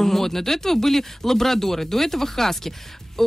Э, модно, до этого были лабрадоры, до этого хаски.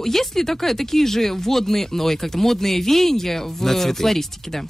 Есть ли такая, такие же водные, ну, ой, как-то модные веяния в флористике, да?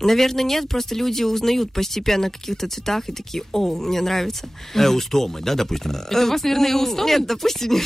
Наверное, нет, просто люди узнают постепенно о каких-то цветах и такие, о, мне нравится. Эустомы, да, допустим? Это у вас, наверное, эустомы? Нет, допустим, нет.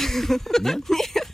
Нет?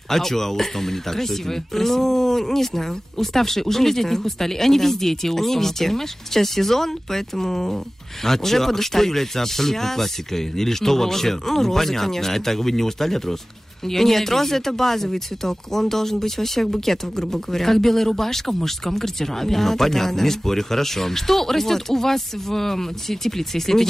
А что эустомы не так? Что? Красивые. Ну, не знаю. Уставшие, уже Не люди от них устали. Они Да. везде эти Они везде. понимаешь? Сейчас сезон, поэтому А уже чё- а что подустали. является абсолютной Щас- классикой? Или что Ну, вообще? Ну, розы, понятно. конечно. Это вы не устали от роз? Я Нет, ненавижу. роза это базовый цветок. Он должен быть во всех букетах, грубо говоря. Как белая рубашка в мужском гардеробе. Да, ну, да, понятно, да, не да. спорю, хорошо. Что растет Вот. у вас в теплице, если это не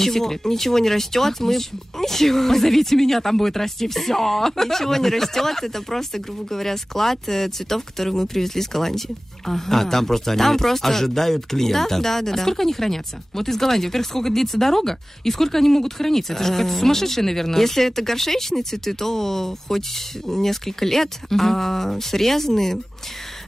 ничего, секрет? ничего не растет. Мы ничего. Позовите меня, там будет расти все. Ничего не растет, это просто, грубо говоря, склад э, цветов, которые мы привезли из Голландии. А, там просто они Там просто- ожидают клиента. Да, да, да, а да. сколько они хранятся? Вот из Голландии. Во-первых, сколько длится дорога, и сколько они могут храниться? Это же какая-то Э, сумасшедшая, наверное. Если это горшечные цветы, то хоть несколько лет, Мгм. а срезанные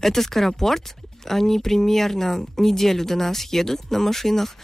это скоропорт. Они примерно неделю до нас едут на машинах.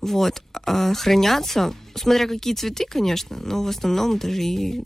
Вот. А хранятся, смотря какие цветы, конечно, но в основном даже и,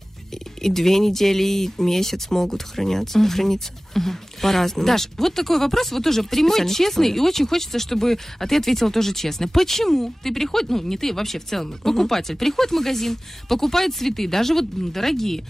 и две недели, и месяц могут храняться, Мгм. храниться Мгм. по-разному. Даш, вот такой вопрос, вот тоже прямой, честный, условиях. и очень хочется, чтобы а ты ответила тоже честно. Почему ты приходишь, ну, не ты, вообще в целом, покупатель, приходит в магазин, покупает цветы, даже вот дорогие,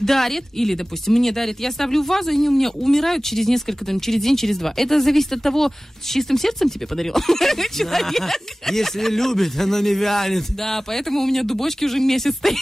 дарит, или, допустим, мне дарит, я ставлю в вазу, и они у меня умирают через несколько, там, через день, через два. Это зависит от того, с чистым сердцем тебе подарил человек. Если любит, оно не вянет. Да, поэтому у меня дубочки уже месяц стоят.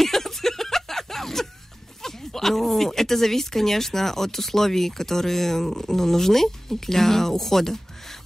Ну, это зависит, конечно, от условий, которые ну, нужны для ухода.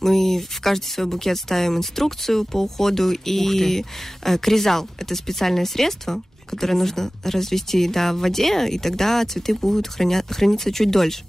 Мы в каждый свой букет ставим инструкцию по уходу и э, кризал. Это специальное средство, которое нужно развести да, в воде, и тогда цветы будут храня- храниться чуть дольше.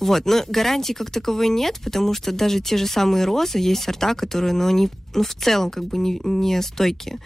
Вот, но гарантии как таковой нет, потому что даже те же самые розы, есть сорта, которые, ну, они, ну, в целом, как бы не, не стойкие.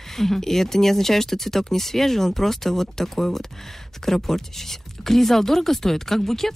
И это не означает, что цветок не свежий, он просто вот такой вот скоропортящийся. Кризал дорого стоит, как букет?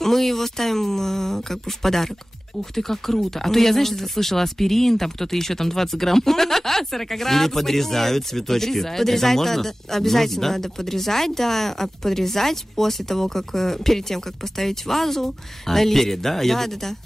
Мы его ставим э, как бы в подарок. Ух ты, как круто. А то я, знаешь, ты слышала аспирин, там кто-то еще там 20 грамм, 40 грамм. Или подрезают цветочки. Подрезают. Подрезать Это надо, обязательно надо подрезать, да, а подрезать после того, как э, перед тем, как поставить вазу, А, перед, да? Да, да, да.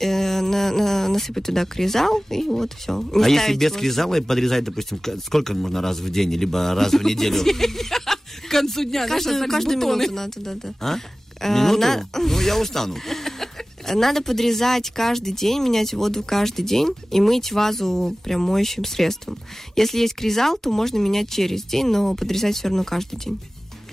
Э, на- на- насыпать туда кризал и вот все. А если без кризала и подрезать, допустим, сколько можно раз в день, либо раз в неделю? К концу дня, каждую, минуту надо, да, да. А? Э, Минуту? Ну, я устану. Надо подрезать каждый день, менять воду каждый день и мыть вазу прям моющим средством. Если есть кризал, то можно менять через день, но подрезать все равно каждый день.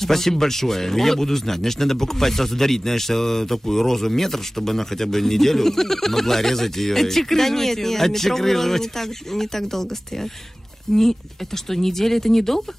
Спасибо большое. Я буду знать. Значит, надо покупать сразу дарить, знаешь, э, такую розу метр, чтобы она хотя бы неделю могла резать ее. Да нет, нет, метровые розы не так, не так долго стоят. Не- Это что, неделя это недолго?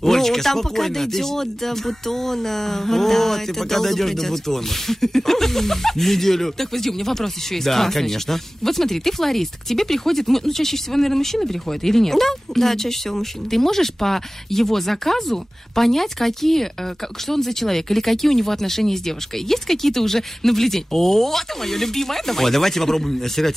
Олечка, ну, там пока дойдет до бутона, вода, Вот, ты это пока дойдешь до бутона. Неделю. Так, подожди, у меня вопрос еще есть. Да, конечно. Вот смотри, ты флорист, к тебе приходит, ну, чаще всего, наверное, мужчина приходит или нет? Да, да, чаще всего мужчина. Ты можешь по его заказу понять, какие, э, что он за человек, или какие у него отношения с девушкой? Есть какие-то уже наблюдения? О, это мое любимое, давай. Ой, давайте попробуем сыграть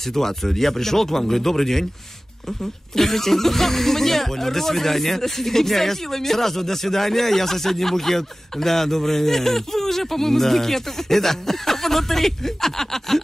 ситуацию. Я пришел к вам, говорю, добрый день. Добрый день. Мне Я понял, до свидания. я. Сразу до свидания, я соседний букет. Да, добрый день. Вы уже, по-моему, Да. с букетом Это внутри.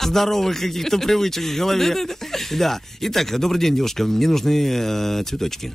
здоровых каких-то привычек в голове. Да. Итак, добрый день, девушка. Мне нужны э, цветочки.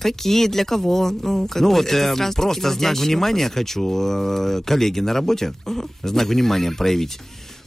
Какие, для кого? Ну, как ну бы вот э, просто знак внимания вопросы. хочу э, коллеги на работе. Знак внимания проявить.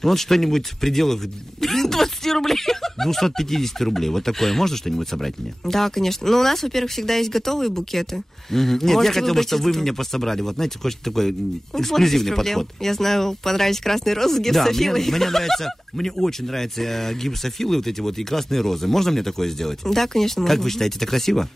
Ну вот что-нибудь в пределах 20 рублей. 250 рублей. Вот такое можно что-нибудь собрать мне? Да, конечно. Но у нас, во-первых, всегда есть готовые букеты. Мгм. Нет, я Можете хотел бы, чтобы вы меня пособрали. Вот знаете, хочет такой Ну, эксклюзивный подход. Я знаю, понравились красные розы с Да, мне, мне нравится, мне очень нравятся э, гипсофилы вот эти вот и красные розы. Можно мне такое сделать? Да, конечно, Как можно. вы считаете, это красиво?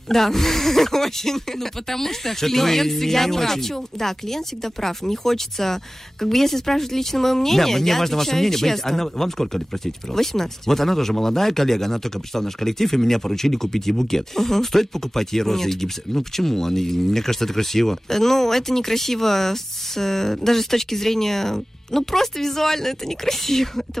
Да, очень. Ну, потому что клиент всегда Я прав. Да, клиент всегда прав. Не хочется. Как бы если спрашивают лично мое мнение, да, мне я важно ваше мнение. Она, вам сколько лет, простите, пожалуйста? 18. Вот она тоже молодая коллега, она только пришла в наш коллектив, и меня поручили купить ей букет. Стоит покупать ей розы Нет. и гипс? Ну почему? Они, мне кажется, это красиво. Э, Ну, это некрасиво с, даже с точки зрения... Ну, просто визуально это некрасиво. Это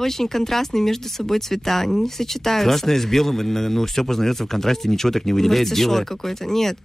очень контрастные между собой цвета. Они не сочетаются. Красное с белым, ну все познается в контрасте, ничего так не выделяет Нарциссор белое. какой-то. Нет.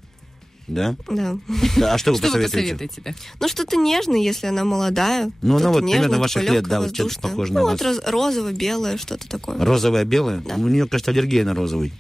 Да? Да. Да, А что вы Что вы посоветуете? посоветуете, да? Ну, что-то нежное, если она молодая. Ну, она вот примерно ваших лет, да, вот что-то похоже на Ну, вас. вот роз- розово-белое, что-то такое. Розовая, белая? Да. У нее, кажется, аллергия на розовый.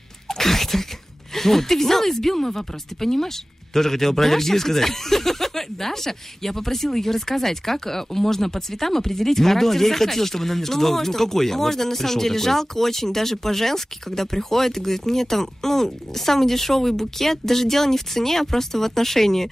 Ну, ты взял и сбил мой вопрос, ты понимаешь? Тоже хотела про Даша аллергию сказать? Даша, я попросила ее рассказать, как э, можно по цветам определить Ну характер да, я и хотел, чтобы она мне Ну, сказала, можно, ну какой я. можно Вот на самом деле такой. жалко очень, даже по-женски, когда приходит и говорит, мне там, ну, самый дешевый букет, даже дело не в цене, а просто в отношении,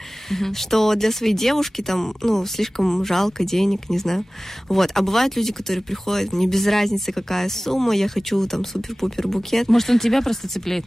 что для своей девушки там, ну, слишком жалко денег, не знаю. Вот. А бывают люди, которые приходят, мне без разницы, какая сумма, я хочу там супер-пупер букет. Может, он тебя просто цепляет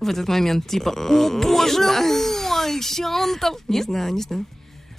в этот момент, типа, о, боже мой, что он там... Не знаю, не знаю.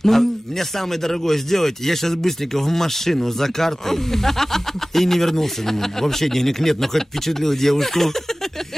Ну, А мне самое дорогое сделать, я сейчас быстренько в машину за картой и не вернулся. Ну, Вообще денег нет, но хоть впечатлил девушку.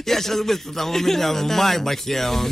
Я сейчас быстро там у меня в. Майбахе, он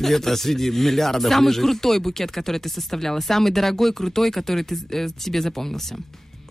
где-то среди миллиардов Самый лежит. крутой букет, который ты составляла, самый дорогой, крутой, который ты, э, тебе запомнился.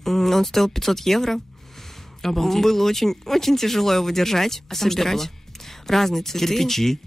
Он стоил 500 евро. Обалдеть. Было очень, очень тяжело его держать, А там что собирать. было? Разные цветы. Кирпичи.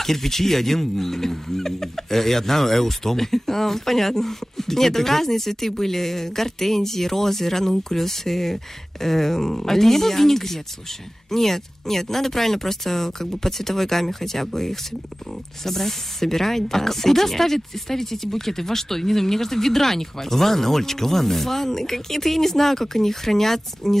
Кирпичи и один э, и одна эустома. А, понятно. Нет, там разные цветы были. Гортензии, розы, ранункулюсы. эм, А это не был винегрет, слушай? Нет, нет, надо правильно просто как бы по цветовой гамме хотя бы их соб- Собрать? собирать, да, а куда ставить, ставить эти букеты? Во что? Не знаю, мне кажется, ведра не хватит. Ванна, Олечка, ванная. Ванны какие-то, я не знаю, как они хранят, не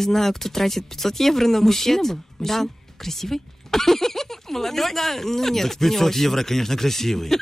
знаю, кто тратит 500 евро на Мужчина букет. был? Да. Мужчина? Красивый? Не знаю, ну нет, Так не 500 очень. евро, конечно, красивый.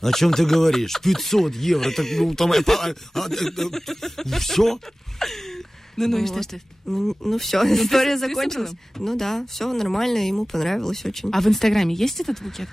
О чем ты говоришь? 500 евро, так ну там все. Ну, ну и что, Вот. что? Ну, ну все, ты- история ты закончилась. Ну да, все нормально, ему понравилось очень. А в Инстаграме есть этот букет?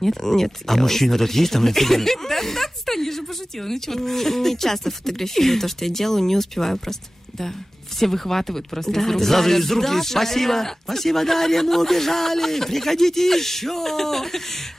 Нет? Нет. А мужчина тут есть там в Инстаграме? Да, да, отстань, я же пошутила. Ну чего? Не, не часто фотографирую то, что я делаю, не успеваю просто. Да, все выхватывают просто Да, из рук. да. Сразу из рук, «Да, спасибо, спасибо, Дарья, мы убежали, приходите еще.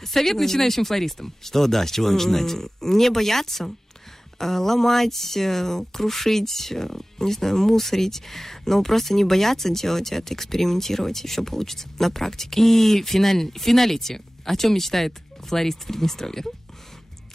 Совет начинающим флористам. Что, да, с чего начинать? Не бояться, э, ломать, э, крушить, э, не знаю, мусорить, но просто не бояться делать это, экспериментировать, и все получится на практике. И финаль, финалите. О чем мечтает флорист в Приднестровье?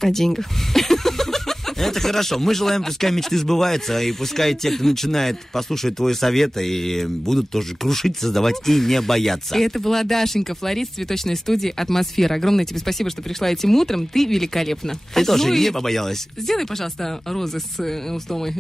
О деньгах. Это хорошо. Мы желаем, пускай мечты сбываются, и пускай те, кто начинает послушать твой совет, и будут тоже крушить, создавать и не бояться. И это была Дашенька, флорист цветочной студии «Атмосфера». Огромное тебе спасибо, что пришла этим утром. Ты великолепна. Ты тоже Ну и не побоялась. Сделай, пожалуйста, розы с э, устомой.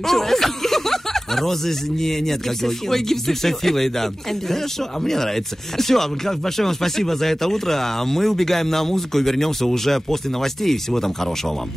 Розы с- не, нет, как его- Гипсофилой. Ой, гипсофилой. гипсофилой, да. Хорошо, а мне нравится. Все, большое вам спасибо за это утро. А мы убегаем на музыку и вернемся уже после новостей. И всего там хорошего вам.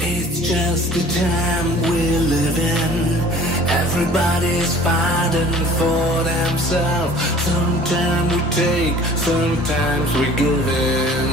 It's just the time we live in. Everybody's fighting for themselves. Sometimes we take, sometimes we give in.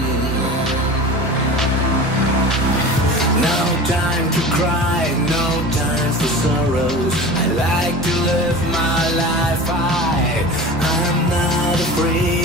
No time to cry, no time for sorrows. I like to live my life. I, I'm not afraid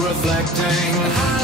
reflecting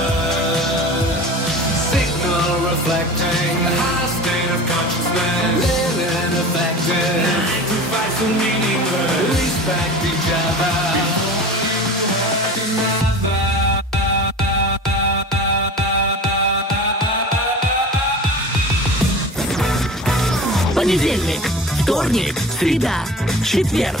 Понедельник, вторник, среда, четверг,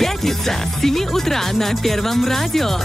пятница с 7 утра на Первом радио.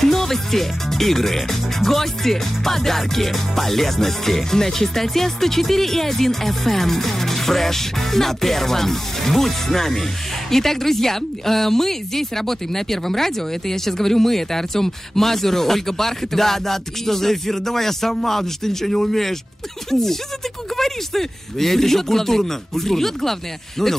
Новости, игры, гости, подарки, полезности. На частоте 104,1 FM. Фреш на первом. Будь с нами. Итак, друзья, э, мы здесь работаем на Первом радио. Это я сейчас говорю мы, это Артем Мазур, Ольга Бархатова. Да, да, так что за эфир? Давай я сама, потому что ты ничего не умеешь. Что ты такое говоришь-то? Я это еще культурно. Врет, главное. Ну, так ну,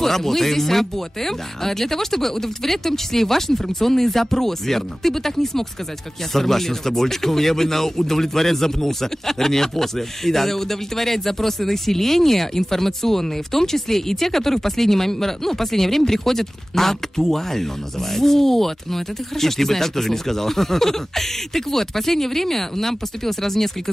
вот, мы здесь работаем э, для того, чтобы удовлетворять в том числе и ваши информационные запросы. Верно. Ты бы так не смог сказать, как я Согласен с тобой, я бы на удовлетворять запнулся. Вернее, после. Удовлетворять запросы населения информационные, в том числе и те, которые в последний момент, ну, в последнее время приходят нам. актуально называется. Вот, ну это ты хорошо, И что ты бы так тоже не слово. сказал. Так вот, в последнее время нам поступило сразу несколько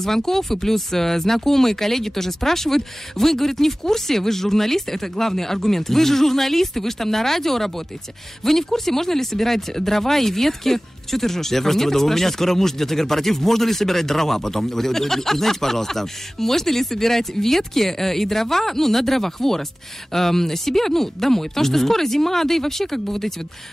звонков, и плюс э, знакомые, коллеги тоже спрашивают. Вы, говорят, не в курсе, вы же журналисты, это главный аргумент. Вы же журналисты, вы же там на радио работаете. Вы не в курсе, можно ли собирать дрова и ветки? Что ты ржешь? Я Ко просто думаю, у меня скоро муж идет на корпоратив, можно ли собирать дрова потом? Узнайте, пожалуйста. Можно ли собирать ветки э, и дрова, ну, на дрова, хворост, эм, себе, ну, домой? Потому что Мгм. скоро зима, да и вообще, как бы, вот эти вот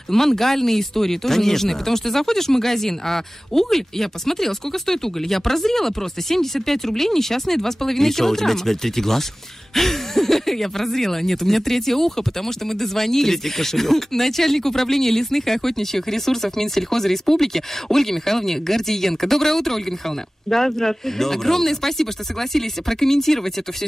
мангальные истории тоже Конечно. нужны. Потому что заходишь в магазин, а уголь, я посмотрела, сколько стоит уголь. Я прозрела просто, 75 рублей, несчастные 2,5 И что, у тебя килограмма. теперь третий глаз? Я прозрела. Нет, у меня третье ухо, потому что мы дозвонились Третий кошелек. начальник управления лесных и охотничьих ресурсов Минсельхоза Республики Ольге Михайловне Гордиенко. Доброе утро, Ольга Михайловна. Да, здравствуйте. Огромное спасибо, что согласились прокомментировать эту всю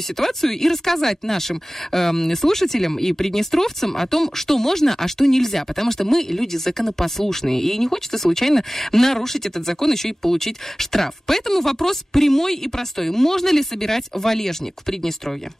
ситуацию и рассказать нашим эм, слушателям и приднестровцам о том, что можно, а что нельзя. Потому что мы люди законопослушные, и не хочется случайно нарушить этот закон, еще и получить штраф. Поэтому вопрос прямой и простой. Можно ли собирать валежник в Приднестровье?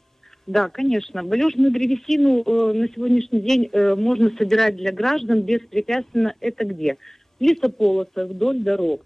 Да, конечно. Валежную древесину э, на сегодняшний день э, можно собирать для граждан беспрепятственно. Это где? В лесополосах, вдоль дорог.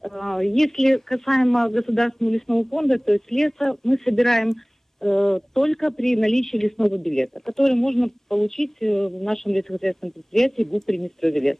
Э, если касаемо Государственного лесного фонда, то есть леса, мы собираем э, только при наличии лесного билета, который можно получить э, в нашем лесохозяйственном предприятии ГУП Приднестровье лес.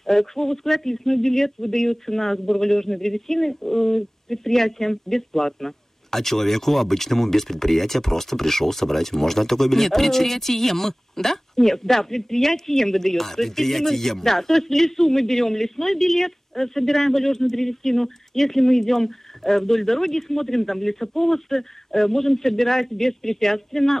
Э, К слову сказать, лесной билет выдается на сбор валежной древесины э, предприятием бесплатно. А человеку обычному без предприятия просто пришел собрать. Можно такой билет? Нет, предприятием, да? Нет, да, предприятием выдается. А, То есть, если мы- предприятием. да, то есть в лесу мы берем лесной билет, э, собираем валежную древесину. Если мы идем э, вдоль дороги, смотрим там лесополосы, э, можем собирать беспрепятственно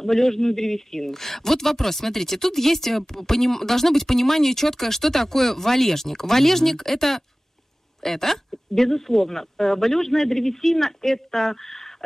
валежную древесину. Вот вопрос, смотрите, тут есть, поним- должно быть понимание четкое, что такое валежник. Валежник это... Это? Безусловно. Валежная древесина – это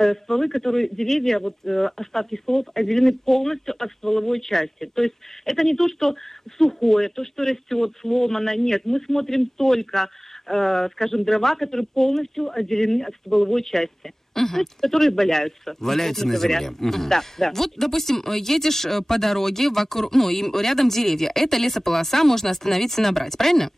э, стволы, которые, деревья, вот э, остатки стволов отделены полностью от стволовой части. То есть это не то, что сухое, то, что растет, сломано. Нет, мы смотрим только, э, скажем, дрова, которые полностью отделены от стволовой части. Есть, которые валяются. Валяются на говоря. земле. Мгм. Да, да. Вот, допустим, э, едешь э, по дороге, вокруг, ну, и рядом деревья. Это лесополоса, можно остановиться, набрать, правильно?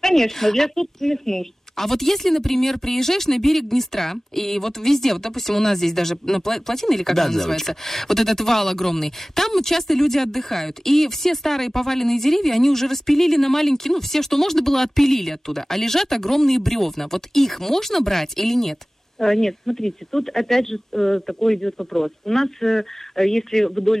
Конечно, для собственных нужд. А вот если, например, приезжаешь на берег Днестра, и вот везде, вот, допустим, у нас здесь даже на пла- плотина, или как Да, она называется, вот этот вал огромный, там часто люди отдыхают. И все старые поваленные деревья, они уже распилили на маленькие, ну, все, что можно было, отпилили оттуда. А лежат огромные бревна. Вот их можно брать или нет? Э, Нет, смотрите, тут опять же э, такой идет вопрос. У нас, э, если вдоль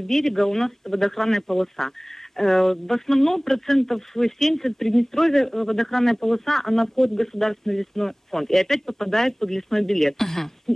берега, у нас водоохранная полоса. Э, В основном процентов 70 Приднестровья э, водоохранная полоса, она входит в государственный лесной фонд и опять попадает под лесной билет.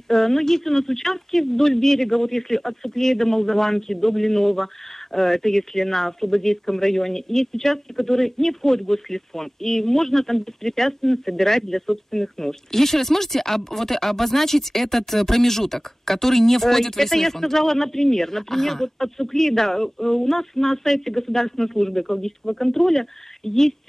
Э, Но есть у нас участки вдоль берега, вот если от Суплея до Молдаванки, до Блинова, это если на Слободейском районе. Есть участки, которые не входят в гослесфонд, и можно там беспрепятственно собирать для собственных нужд. Еще раз можете об- вот, э, обозначить этот э, промежуток, который не входит в Э, Это лесной я фонд? сказала, например. Например, вот от Сукли, да, э, у нас на сайте Государственной службы экологического контроля есть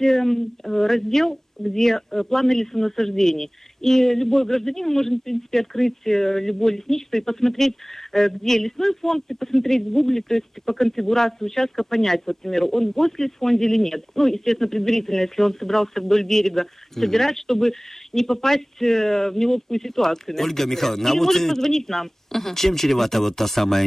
эм, э, раздел, где э, планы лесонасаждений. И любой гражданин может, в принципе, открыть э, любое лесничество и посмотреть, э, где лесной фонд, и посмотреть в гугле, то есть по конфигурации участка понять, вот, к примеру, он в гослесфонде или нет. Ну, естественно, предварительно, если он собрался вдоль берега собирать, чтобы не попасть в неловкую ситуацию. Ольга Михайловна, а вот может позвонить нам. чем чревата вот та самая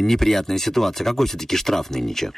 неприятная ситуация? Какой все-таки штраф нынче?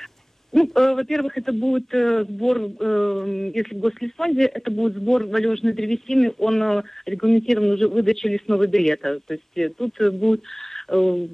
Ну, э, во-первых, это будет э, сбор, э, если в гослесфонде, это будет сбор валежной древесины, он э, регламентирован уже выдачей лесного билета. То есть э, тут э, будет э,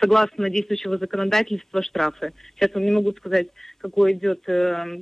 согласно действующего законодательства штрафы. Сейчас вам не могу сказать, какой идет э,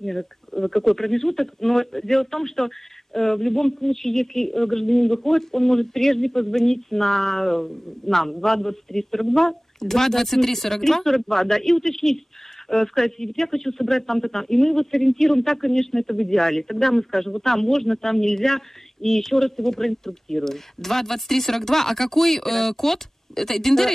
э, какой промежуток, но дело в том, что э, в любом случае, если э, гражданин выходит, он может прежде позвонить на э, нам 22342 22342? 42, да, и уточнить, э, сказать, «Вот я хочу собрать там-то там. И мы его сориентируем, так, конечно, это в идеале. Тогда мы скажем, вот там можно, там нельзя, и еще раз его проинструктируем. 22342. А какой э, код? Это Бендеры?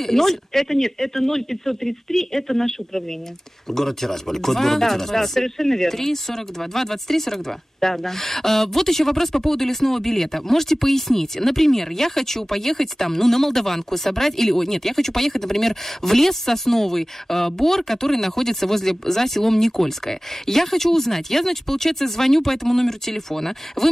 Э, ноль- это нет, это 0533, это наше управление. Город Тирасполь. Код Два, города Да, Тирасполь. да, совершенно верно. 342. 22342. Да, да. Э, Вот еще вопрос по поводу лесного билета. Можете пояснить? Например, я хочу поехать там, ну, на Молдаванку собрать, или, ой, нет, я хочу поехать, например, в лес сосновый э, бор, который находится возле, за селом Никольское. Я хочу узнать. Я, значит, получается, звоню по этому номеру телефона. Вы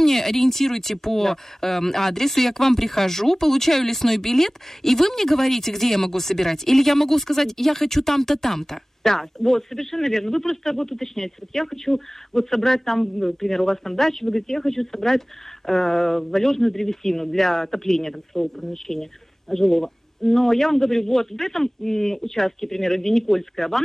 мне ориентируете по эм, адресу, я к вам прихожу, получаю лесной билет, и вы мне говорите, где я могу собирать? Или я могу сказать, я хочу там-то, там-то? Да, вот, совершенно верно. Вы просто вот уточняете. Вот я хочу вот собрать там, ну, например, у вас там дача, вы говорите, я хочу собрать э, валежную древесину для отопления там, своего помещения жилого. Но я вам говорю, вот в этом м, участке, к примеру, где Никольская, вам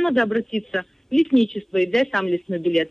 надо обратиться в лесничество и взять там лесной билет.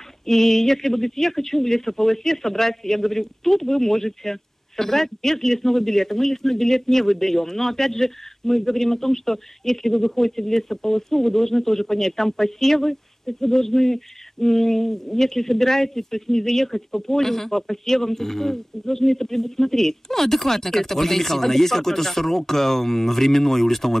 И если вы говорите, я хочу в лесополосе собрать, я говорю, тут вы можете собрать без лесного билета. Мы лесной билет не выдаем. Но опять же, мы говорим о том, что если вы выходите в лесополосу, вы должны тоже понять, там посевы, то есть вы должны, если собираетесь, то есть не заехать по полю, по посевам, то есть вы должны это предусмотреть. Ну, адекватно как-то Ольга подойти. Михайловна, есть Адекватно, какой-то да. срок э, временной у лесного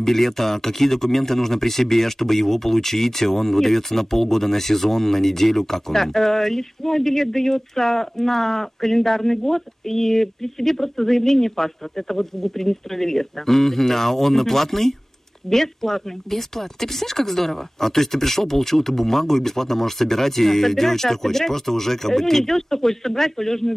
билета? Какие документы нужно при себе, чтобы его получить? Он выдается на полгода, на сезон, на неделю? Как он? Да, э, лесной билет дается на календарный год, и при себе просто заявление паспорт. Это вот в Приднестровье лес, да. Мгм. А он платный? Бесплатный. Бесплатно. Ты представляешь, как здорово? А то есть ты пришел, получил эту бумагу и бесплатно можешь собирать и Собирать, делать, да, что хочешь. собирать. Просто уже как бы ну, ты... не делать, что хочешь, собрать полежную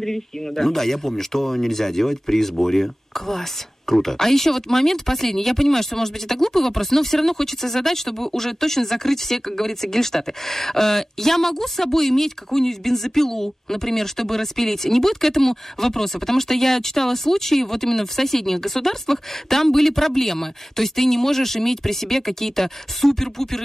древесину, да. Ну да, я помню, что нельзя делать при сборе. Класс. Круто. А еще вот момент последний. Я понимаю, что, может быть, это глупый вопрос, но все равно хочется задать, чтобы уже точно закрыть все, как говорится, гельштаты. Э, я могу с собой иметь какую-нибудь бензопилу, например, чтобы распилить? Не будет к этому вопроса? Потому что я читала случаи, вот именно в соседних государствах, там были проблемы. То есть ты не можешь иметь при себе какие-то супер-пупер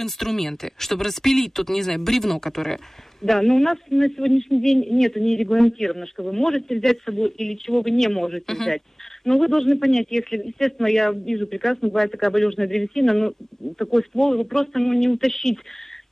инструменты, чтобы распилить тут, не знаю, бревно, которое... Да, но у нас на сегодняшний день нет, не регламентировано, что вы можете взять с собой или чего вы не можете взять. Но вы должны понять, если, естественно, я вижу прекрасно, бывает такая валежная древесина, но такой ствол его просто ну, не утащить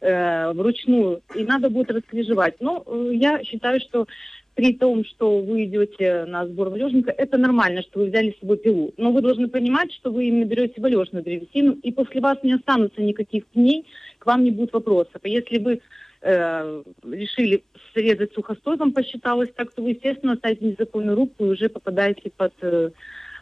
э, вручную, и надо будет раскрежевать. Но э, я считаю, что при том, что вы идете на сбор валежника, это нормально, что вы взяли с собой пилу. Но вы должны понимать, что вы именно берете валежную древесину, и после вас не останутся никаких пней, к вам не будет вопросов. А если вы э, решили срезать сухостой, вам посчиталось так, то вы, естественно, ставите незаконную рубку и уже попадаете под, э,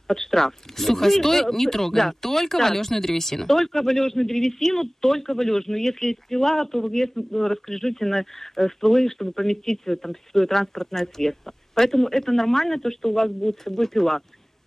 под штраф. Сухостой Вы, э, не трогаем, да, только да. валежную древесину. Только валежную древесину, только валежную. Если есть пила, то вы вес э, раскрежите на э, стволы, чтобы поместить там свое транспортное средство. Поэтому это нормально, то, что у вас будет с собой пила.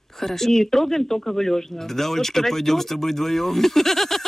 Хорошо. И трогаем только валежную. Да, Олечка, пойдем растет, с тобой вдвоем.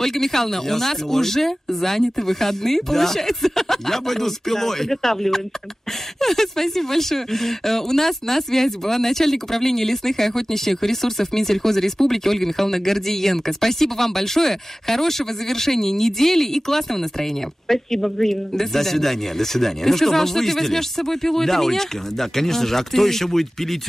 Ольга Михайловна, Я у нас пилой. уже заняты выходные, Да. получается. Я пойду с пилой. Заготавливаемся. Спасибо большое. Э, У нас на связи была начальник управления лесных и охотничьих ресурсов Минсельхоза Республики Ольга Михайловна Гордиенко. Спасибо вам большое. Хорошего завершения недели и классного настроения. Спасибо, взаимно. До До свидания. свидания, до свидания. Ты Ну что, сказал, мы что ты возьмешь с собой пилу, Да, это меня? Олечка, да, конечно Ах же. А ты. кто еще будет пилить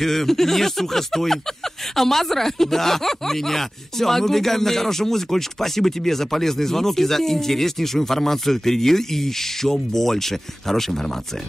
э, не сухостой? А Мазра? Да, меня. Все, мы убегаем на хорошую музыку. Олечка, спасибо тебе за полезный звонок и, за тебе. интереснейшую информацию впереди и еще больше хорошей информации.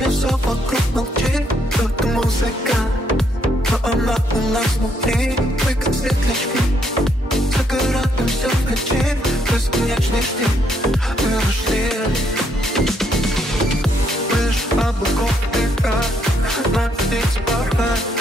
Если все вокруг молчит, только музыка Но она у нас внутри, мы как светлячки Загораемся в ночи, бесконечный день Мы нашли Выше облаков игра, на птиц порхать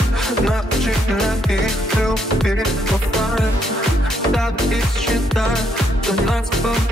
до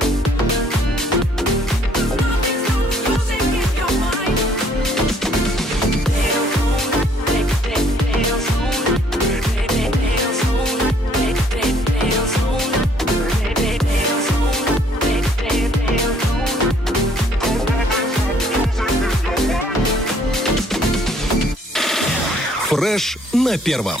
Фреш на первом.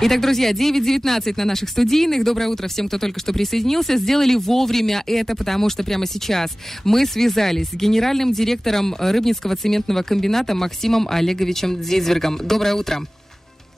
Итак, друзья, 9.19 на наших студийных. Доброе утро всем, кто только что присоединился. Сделали вовремя это, потому что прямо сейчас мы связались с генеральным директором Рыбницкого цементного комбината Максимом Олеговичем Дзизвергом. Доброе утро.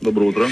Доброе утро.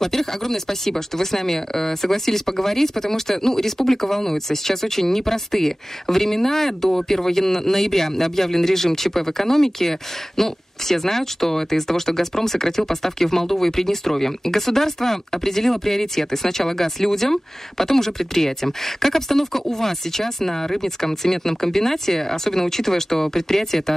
Во-первых, огромное спасибо, что вы с нами э, согласились поговорить, потому что, ну, республика волнуется. Сейчас очень непростые времена. До 1 ян- ноября объявлен режим ЧП в экономике. Ну, все знают, что это из-за того, что «Газпром» сократил поставки в Молдову и Приднестровье. Государство определило приоритеты. Сначала газ людям, потом уже предприятиям. Как обстановка у вас сейчас на Рыбницком цементном комбинате, особенно учитывая, что предприятие это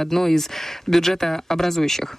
одно из бюджетообразующих?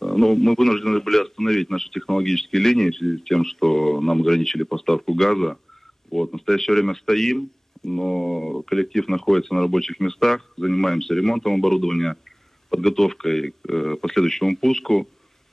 Ну, мы вынуждены были остановить наши технологические линии в связи с тем, что нам ограничили поставку газа. Вот. В настоящее время стоим, но коллектив находится на рабочих местах, занимаемся ремонтом оборудования, подготовкой к э, последующему пуску.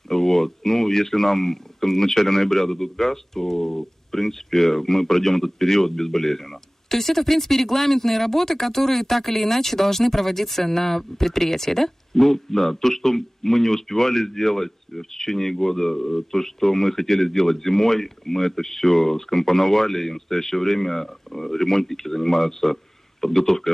Вот. Ну, если нам в начале ноября дадут газ, то, в принципе, мы пройдем этот период безболезненно. То есть это, в принципе, регламентные работы, которые так или иначе должны проводиться на предприятии, да? Ну, да, то, что мы не успевали сделать э, в течение года, э, то, что мы хотели сделать зимой, мы это все скомпоновали, и в настоящее время ремонтники занимаются подготовкой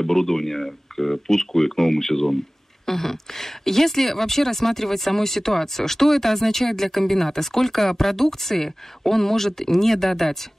оборудования к пуску и к новому сезону. Мгм. Если вообще рассматривать саму ситуацию, что это означает для комбината? Сколько продукции он может не додать?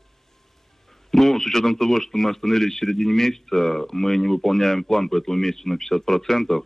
Ну, с учетом того, что мы остановились в середине месяца, мы не выполняем план по этому месяцу на 50%.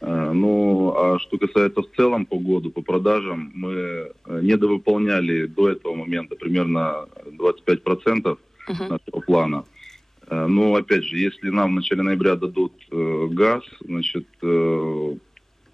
Э, Ну, а что касается в целом по году, по продажам, мы э, недовыполняли до этого момента примерно 25% нашего плана. Э, Но, опять же, если нам в начале ноября дадут э, газ, значит, э,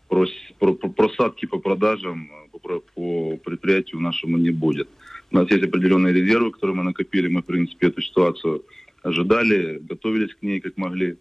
прос- про- про- просадки по продажам э, по, предприятию нашему не будет. У нас есть определенные резервы, которые мы накопили. Мы, в принципе, эту ситуацию ожидали, готовились к ней как могли.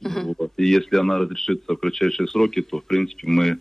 Вот. И если она разрешится в кратчайшие сроки, то, в принципе, мы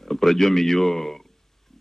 э, пройдем ее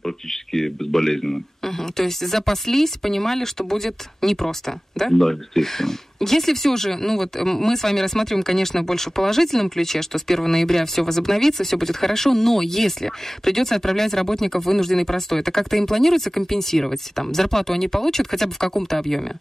практически безболезненно. Мгм. То есть запаслись, понимали, что будет непросто, да? Да, естественно. Если все же, ну вот мы с вами рассматриваем, конечно, больше в положительном ключе, что с 1 ноября все возобновится, все будет хорошо, но если придется отправлять работников в вынужденный простой, это как-то им планируется компенсировать? Там, зарплату они получат хотя бы в каком-то объеме?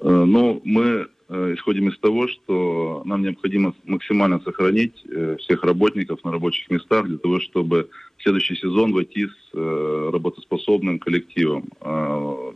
Э, Но мы исходим из того, что нам необходимо максимально сохранить э, всех работников на рабочих местах для того, чтобы в следующий сезон войти с э, работоспособным коллективом.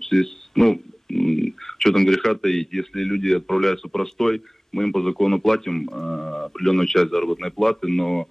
С- ну, м, с учетом греха таить, если люди отправляются простой, мы им по закону платим э, определенную часть заработной платы, но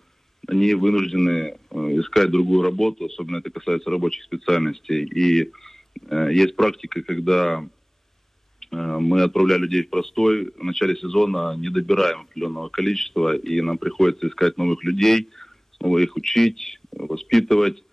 они вынуждены э, искать другую работу, особенно это касается рабочих специальностей. И э, есть практика, когда Э, мы отправляем людей в простой. В начале сезона не добираем определенного количества, и нам приходится искать новых людей, снова их учить, воспитывать.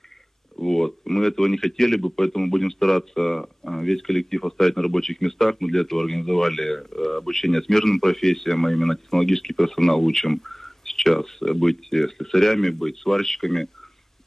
Вот. Мы этого не хотели бы, поэтому будем стараться э, весь коллектив оставить на рабочих местах. Мы для этого организовали э, обучение смежным профессиям, а именно технологический персонал учим сейчас э, быть э, слесарями, быть сварщиками.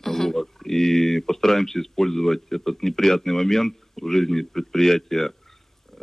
Вот. И постараемся использовать этот неприятный момент в жизни предприятия э,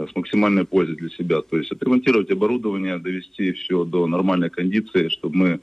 с максимальной пользой для себя. То есть отремонтировать оборудование, довести все до нормальной кондиции, чтобы мы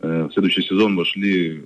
э, в следующий сезон вошли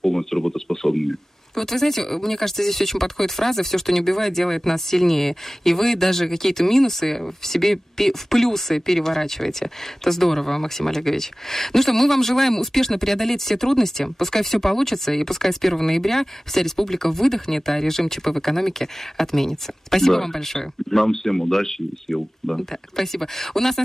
полностью работоспособными. Вот вы знаете, мне кажется, здесь очень подходит фраза «все, что не убивает, делает нас сильнее». И вы даже какие-то минусы в себе в плюсы переворачиваете. Это здорово, Максим Олегович. Ну что, мы вам желаем успешно преодолеть все трудности. Пускай все получится, и пускай с 1 ноября вся республика выдохнет, а режим ЧП в экономике отменится. Спасибо Да. вам большое. Нам всем удачи и сил. Да. Да, спасибо. У нас на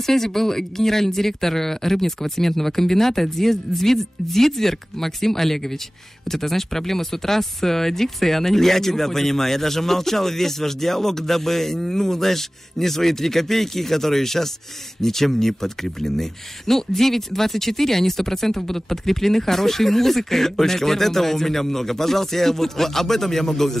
связи был генеральный директор э, Рыбницкого цементного комбината Дзидзверг Максим Олегович. Вот это, знаешь, проблема с утра с э, дикцией, она никуда Я не тебя уходит. понимаю. Я даже молчал весь ваш диалог, дабы, ну, знаешь, не свои три копейки, которые сейчас ничем не подкреплены. Ну, 9.24, они 100% будут подкреплены хорошей музыкой. Олечка, вот этого у радио. меня много. Пожалуйста, я вот, об этом я могу с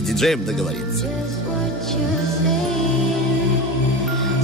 диджеем договориться.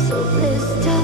So please stop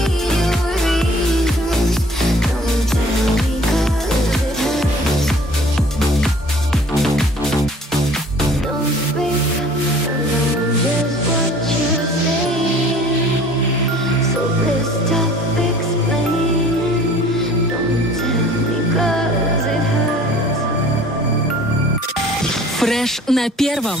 первом.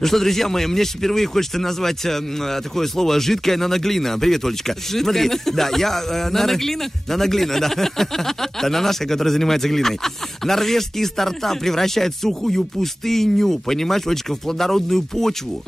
Ну что, друзья мои, мне впервые хочется назвать э, такое слово «жидкая наноглина». Привет, Олечка. Жидкая Смотри, да, я... э, Наноглина? Наноглина, да. Это нанашка, которая занимается глиной. Норвежский стартап превращает сухую пустыню, понимаешь, Олечка, в плодородную почву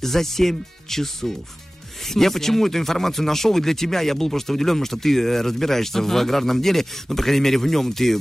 за 7 часов. Я почему эту информацию нашел, и для тебя я был просто удивлен, потому что ты э, разбираешься в Ага. аграрном деле, ну, по крайней мере, в нем ты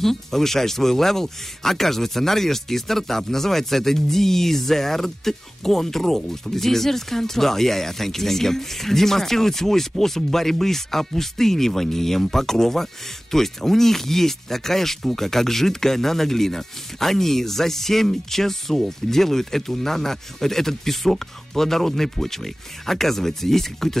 повышаешь свой level. Оказывается, норвежский стартап, называется это Desert Control. Desert Control. Да, я, я, thank you, thank you. Демонстрирует свой способ борьбы с опустыниванием покрова. То есть у них есть такая штука, как жидкая наноглина. Они за 7 часов делают эту нано, э- этот песок плодородной почвой. Оказывается, есть какое-то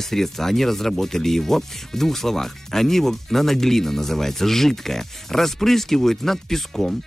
средство, они разработали его в двух словах. Они его, наноглина называется, жидкая, распрыскивают над песком,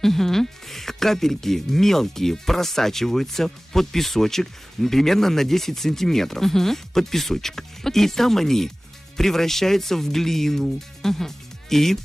капельки мелкие просачиваются под песочек примерно на 10 сантиметров под песочек. И там они превращаются в глину. И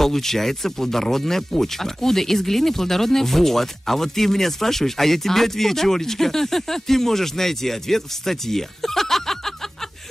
получается плодородная почва. Откуда из глины плодородная почва? Вот. А вот ты меня спрашиваешь, а я тебе А отвечу? Олечка. Ты можешь найти ответ в статье.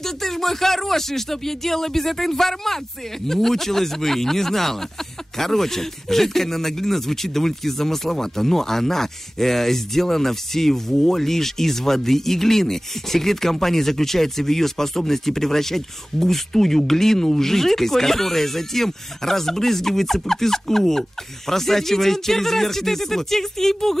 Да ты ж мой хороший, чтоб я делала без этой информации. Мучилась бы и не знала. Короче, жидкая наноглина звучит довольно-таки замысловато, но она э, сделана всего лишь из воды и глины. Секрет компании заключается в ее способности превращать густую глину в жидкость, Жидкую. которая затем разбрызгивается по песку, просачиваясь он через раз верхний читает слой. этот текст, ей-богу,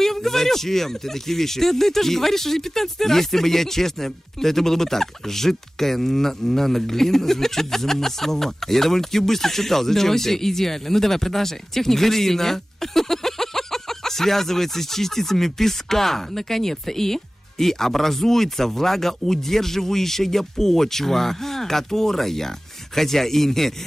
я вам говорю. Зачем ты такие вещи? Ты одно и то же И- говоришь уже 15 раз. Если бы я честно, то это было бы так. Жидкая на- наноглина звучит замыслово. Я довольно-таки быстро читал. Да, Зачем вообще ты? идеально. Ну давай, продолжай. Техника Глина чтения. связывается с частицами песка Наконец-то. И? и образуется влагоудерживающая почва, Ага. которая, хотя и не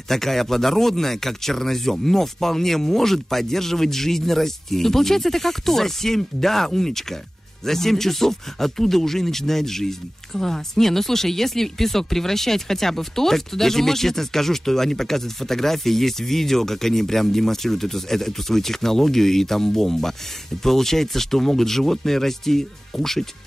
такая плодородная, как чернозем, но вполне может поддерживать жизнь растений. Ну, получается, это как торф. За 7, да, умничка. За 7 часов оттуда уже и начинает жизнь. Класс. Не, ну слушай, если песок превращать хотя бы в торф, Так, то даже я тебе можно... честно скажу, что они показывают фотографии, есть видео, как они прям демонстрируют эту, эту, свою технологию, и там бомба. Получается, что могут животные расти, кушать,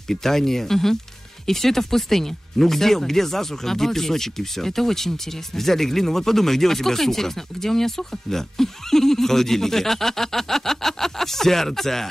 питание. Мгм. И все это в пустыне. Ну где, Всё. где засуха, где Обалдеть. песочек и все. Это очень интересно. Взяли глину, вот подумай, где а у тебя сухо? интересно? Где у меня сухо? Да, в холодильнике. В сердце.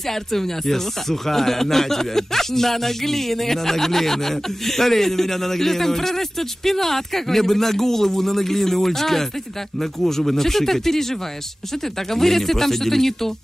Сердце у меня сухо. сухая, на тебя. Наноглины. Наноглины. Налей на меня Или наноглины. там Олечка. прорастет шпинат Мне какой-нибудь. бы на голову наноглины, А, Олечка. На кожу бы Что ты так напшикать. переживаешь? Что ты так? А вырастет там что-то не то.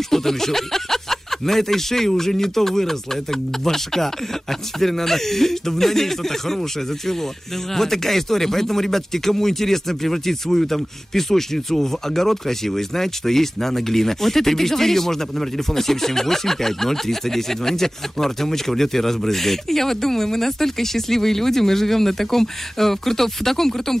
Что там еще? На этой шее уже не то выросло, это башка. А теперь надо, чтобы на ней что-то хорошее зацвело. Да. Вот такая история. Поэтому, ребятки, кому интересно превратить свою там песочницу в огород красивый, знаете, что есть наноглина. Вот это ты Приобрести говоришь- ее можно по номеру телефона 778-50-310. Звоните, ну, Артемочка придет и разбрызгает. Я вот думаю, мы настолько счастливые люди, мы живем на таком, э, в, крутом, в таком крутом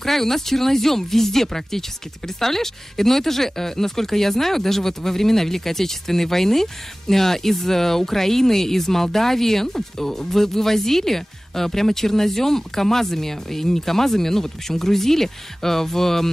крае, у нас чернозем везде практически, ты представляешь? Но это же, э, насколько я знаю, даже вот во времена Великой Отечественной войны э, из э, Украины, из Молдавии. Ну, э, вы- вывозили э, прямо чернозем КАМАЗами, не КАМАЗами, ну вот, в общем, грузили э, в,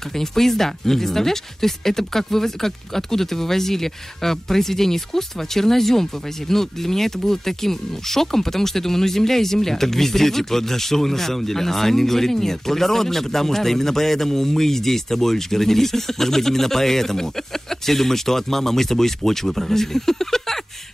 как они, в поезда, ты Мгм. представляешь? То есть это как, вывоз- как откуда-то вывозили э, произведение искусства, чернозем вывозили. Ну, для меня это было таким ну, шоком, потому что я думаю, ну, земля и земля. Ну, так Мы везде, привыкли. типа, да что вы на Да. самом деле? А на А, самом они деле говорят, нет. нет. Ты Плодородная, потому что плодородная. именно поэтому мы здесь с тобой, Олечка, родились. Может быть, именно поэтому. Все думают, что от мамы мы с тобой из почвы проросли.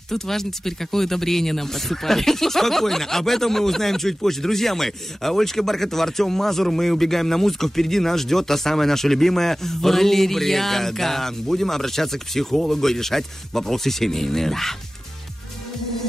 Тут важно теперь, какое удобрение нам подсыпали. Спокойно. Об этом мы узнаем чуть позже. Друзья мои, а, Олечка Бархатова, Артем Мазур. Мы убегаем на музыку. Впереди нас ждет та самая наша любимая рубрика. Да. Будем обращаться к психологу и решать вопросы семейные.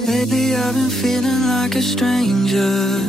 Lately I've been feeling like a stranger.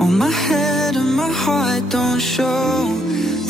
On my head and my heart don't show.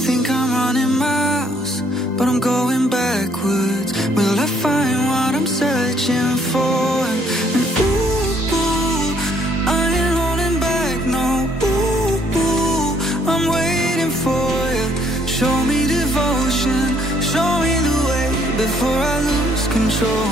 Think I'm running miles, but I'm going backwards. Will I find what I'm searching for? And ooh, ooh, I ain't holding back, no. Ooh, ooh, I'm waiting for you. Show me devotion, show me the way before I lose control.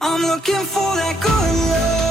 I'm looking for that good love.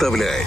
Представляет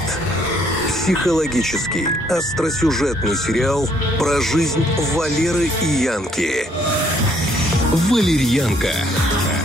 психологический, остросюжетный сериал про жизнь Валеры и Янки. Валерьянка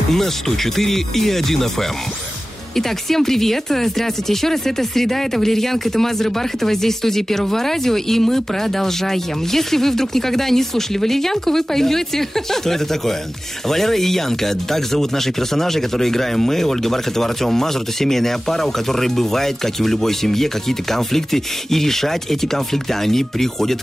на 104 и 1 FM. Итак, всем привет. Здравствуйте еще раз. Это «Среда», это Валерьянка, это Мазра Бархатова здесь в студии Первого радио, и мы продолжаем. Если вы вдруг никогда не слушали Валерьянку, вы поймете... Что это такое? Валера и Янка. Так зовут наших персонажей, которые играем мы. Ольга Бархатова, Артем Мазур. Это семейная пара, у которой бывает, как и в любой семье, какие-то конфликты. И решать эти конфликты они приходят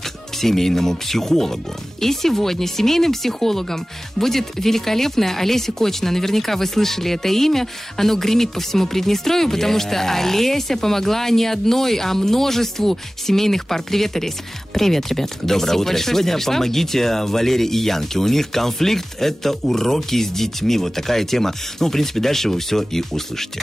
к семейному психологу. И сегодня семейным психологом будет великолепная Олеся Кочина. Наверняка вы слышали это имя. Оно гремит по всему Приднестровью, потому Yeah. что Олеся помогла не одной, а множеству семейных пар. Привет, Олеся. Привет, ребят. Доброе Спасибо утро. большое, Сегодня помогите Валере и Янке. У них конфликт – это уроки с детьми. Вот такая тема. Ну, в принципе, дальше вы все и услышите.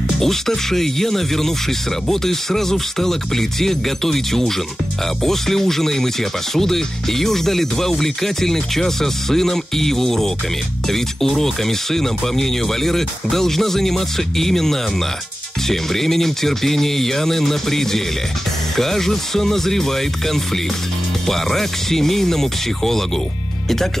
Уставшая Яна, вернувшись с работы, сразу встала к плите готовить ужин. А после ужина и мытья посуды ее ждали два увлекательных часа с сыном и его уроками. Ведь уроками сыном, по мнению Валеры, должна заниматься именно она. Тем временем терпение Яны на пределе. Кажется, назревает конфликт. Пора к семейному психологу. Итак,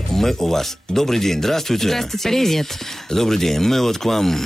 мы у вас. Добрый день. Здравствуйте. Привет. Добрый день. Мы вот к вам...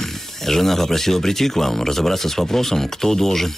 Жена попросила прийти к вам, разобраться с вопросом, кто должен...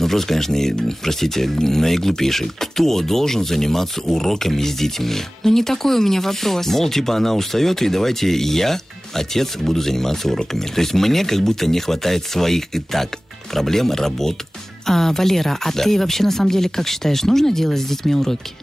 Ну, просто, конечно, простите, наиглупейший. Кто должен заниматься уроками с детьми? Ну, не такой у меня вопрос. Мол, типа, она устает, и давайте я, отец, буду заниматься уроками. То есть мне как будто не хватает своих и так проблем, работ. А, Валера, а Да. ты вообще на самом деле как считаешь, нужно делать с детьми уроки?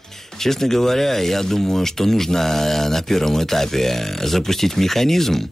Честно говоря, я думаю, что нужно на первом этапе запустить механизм,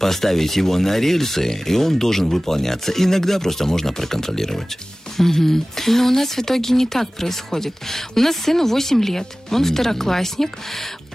поставить его на рельсы, и он должен выполняться. Иногда просто можно проконтролировать. Но у нас в итоге не так происходит. У нас сыну 8 лет, он второклассник,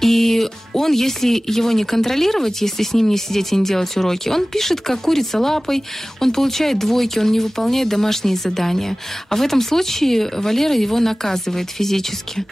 и он, если его не контролировать, если с ним не сидеть и не делать уроки, он пишет, как курица лапой, он получает двойки, он не выполняет домашние задания. А в этом случае Валера его наказывает физически.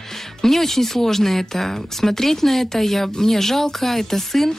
Мне очень сложно это смотреть на это, я, мне жалко, это сын,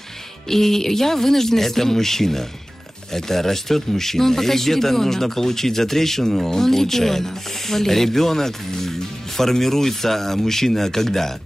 и я вынуждена с Это ним... мужчина. Это растет мужчина. Ну, и где-то нужно получить за трещину, он, Он получает. ребенок. Ребенок формируется, а мужчина когда?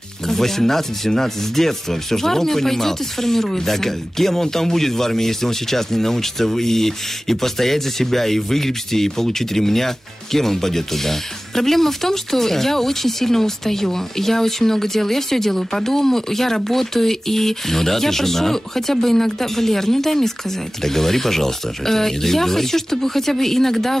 В 18-17 с детства. Все, В что он понимал. пойдет и сформируется. Да, кем он там будет в армии, если он сейчас не научится и, и постоять за себя, и выгребсти, и получить ремня? Кем он пойдет туда? Проблема в том, что я очень сильно устаю. Я очень много делаю. Я все делаю по дому, я работаю, и Ну да, я прошу жена. хотя бы иногда... Валер, ну дай мне сказать. Да говори, пожалуйста. Э, Я говорить. хочу, чтобы хотя бы иногда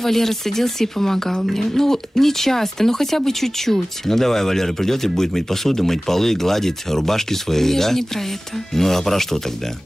Валера садился и помогал мне. Ну, не часто, но хотя бы чуть-чуть. Ну давай, Валера придет и будет мыть посуду, мыть полы, гладить рубашки свои, Я да? же не про это. Ну а про что тогда?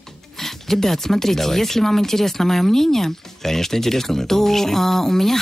Ребят, смотрите, Давайте. если вам интересно мое мнение, Конечно, интересно, мы то а, у меня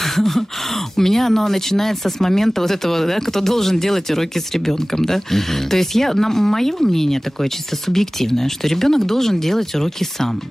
у меня оно начинается с момента вот этого, да, кто должен делать уроки с ребенком, да. Мгм. То есть я, на, мое мнение такое чисто субъективное, что ребенок должен делать уроки сам.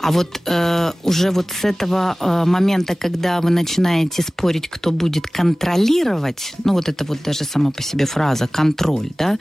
А вот э, уже вот с этого э, момента, когда вы начинаете спорить, кто будет контролировать, ну вот это вот даже сама по себе фраза контроль, да,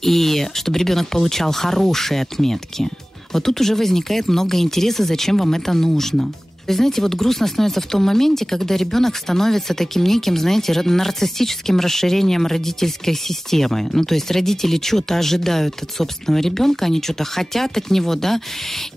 и чтобы ребенок получал хорошие отметки, вот тут уже возникает много интереса, зачем вам это нужно. То есть, знаете, вот грустно становится в том моменте, когда ребенок становится таким неким, знаете, нарциссическим расширением родительской системы. Ну, то есть родители что-то ожидают от собственного ребенка, они что-то хотят от него, да,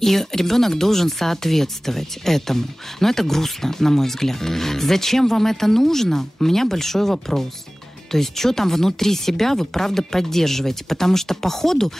и ребенок должен соответствовать этому. Но это грустно, на мой взгляд. Зачем вам это нужно? У меня большой вопрос. То есть, что там внутри себя вы правда поддерживаете? Потому что по ходу,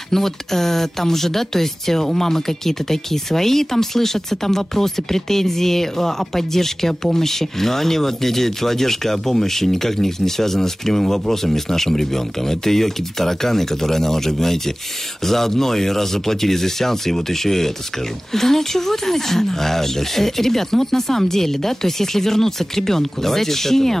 ну вот э, там уже, да, то есть э, у мамы какие-то такие свои там слышатся там вопросы, претензии э, о поддержке, о помощи. Но они вот, эти поддержка о помощи никак не, не связана с прямыми вопросами с нашим ребенком. Это ее какие-то тараканы, которые она уже, понимаете, заодно и раз заплатили за сеанс, и вот еще и это скажу. Да ну чего ты начинаешь? А, да все. Э, Ребят, ну вот на самом деле, да, то есть если вернуться к ребенку, Давайте зачем,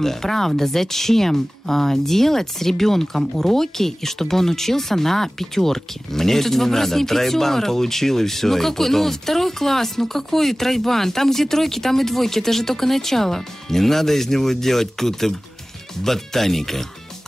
этого, да. правда, зачем делать с ребенком уроки и чтобы он учился на пятерке? Мне Ну, это не надо. не Тройбан пятерок. получил, и все. ну и какой, потом... ну второй класс, ну какой тройбан? Там, где тройки, там и двойки, это же только начало. Не надо из него делать какую-то ботаника.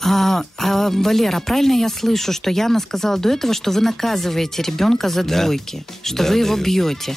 А, а, Валера, правильно я слышу, что Яна сказала до этого, что вы наказываете ребенка за Да. двойки, что Да, вы его бьете.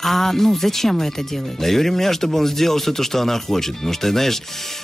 А, ну, зачем вы это делаете? Даю ремня, чтобы он сделал все то, что она хочет. Потому что, знаешь,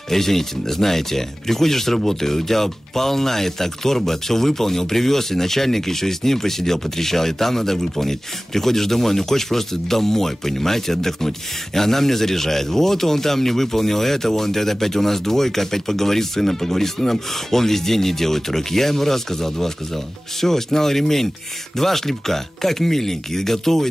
извините, знаете, приходишь с работы, у тебя полна и так торба, все выполнил, привез, и начальник еще и с ним посидел, потрещал, и там надо выполнить. Приходишь домой, ну, хочешь просто домой, понимаете, отдохнуть. И она мне заряжает. Вот он там не выполнил это, он это опять у нас двойка, опять поговори с сыном, поговори с сыном. Он весь день не делает уроки. Я ему раз сказал, два сказал. Все, снял ремень. Два шлепка, как миленький, готовый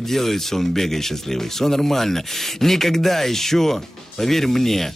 делает все, он бегает счастливый. Все нормально. Никогда еще, поверь мне,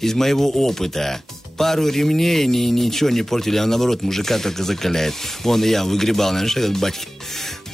из моего опыта, пару ремней ни, ничего не портили, а наоборот, мужика только закаляет. Вон и я выгребал, знаешь, этот батьки.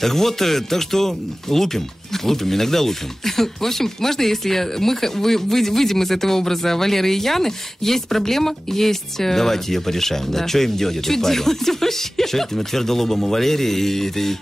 Так вот, э, так что лупим, лупим, иногда лупим. В общем, можно, если я- мы вы- вы- выйдем из этого образа Валеры и Яны, есть проблема, есть... э, Давайте ее порешаем. Да. да. Что им делать, этой Что делать вообще? Что этому твердолобому Валерии и этой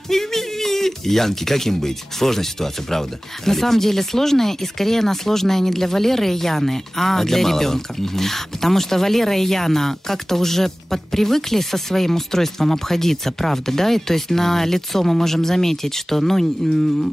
и Янке, как им быть? Сложная ситуация, правда. На самом деле сложная, и скорее она сложная не для Валеры и Яны, а, А для, малого? ребенка. Мгм. Потому что Валера и Яна как-то уже подпривыкли со своим устройством обходиться, правда, да? И то есть на лицо мы можем заметить, что, ну,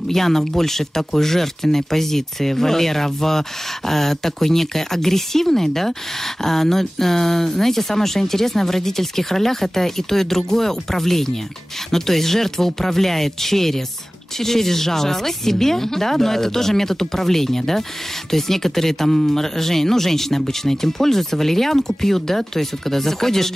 Яна в больше в такой жертвенной позиции, Да. Валера в э, такой некой агрессивной, да? А, но, э, знаете, самое, что интересное в родительских ролях, это и то, и другое управление. Ну, то есть жертва управляет через Перес. Через через, жалость, жалость. к себе, Мгм. да, но Да, это да, тоже да. метод управления, да. То есть некоторые там, ну, женщины обычно этим пользуются, валерьянку пьют, да, то есть вот когда заходишь,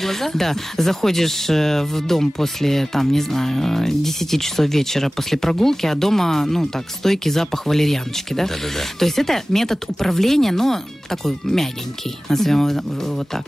да, заходишь э, в дом после, там, не знаю, 10 часов вечера после прогулки, а дома, ну, так, стойкий запах валерьяночки, да. Да-да-да. То есть это метод управления, но такой мягенький, назовем его вот так.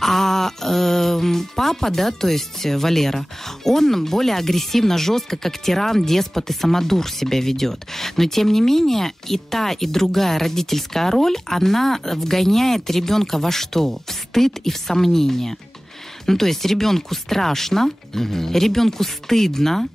А эм, папа, да, то есть э, Валера, он более агрессивно, жестко, как тиран, деспот и самодур себя ведет. Но тем не менее и та, и другая родительская роль, она вгоняет ребенка во что? В стыд и в сомнение. Ну, то есть ребенку страшно, ребенку стыдно,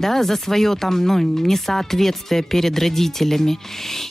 да, за свое там, ну, несоответствие перед родителями.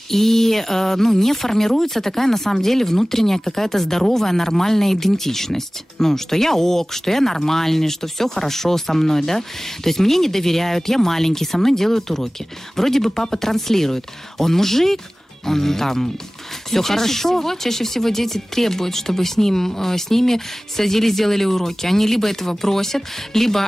И, э, ну, не формируется такая, на самом деле, внутренняя какая-то здоровая, нормальная идентичность. Ну, что я ок, что я нормальный, что все хорошо со мной, да. То есть мне не доверяют, я маленький, со мной делают уроки. Вроде бы папа транслирует. Он мужик, он там все Ну, чаще хорошо. Всего, чаще всего дети требуют, чтобы с, ним, э, с ними садились, делали уроки. Они либо этого просят, либо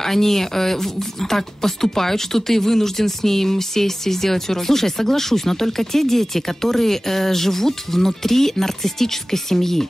они э, в- так поступают, что ты вынужден с ним сесть и сделать уроки. Слушай, соглашусь, но только те дети, которые э, живут внутри нарциссической семьи.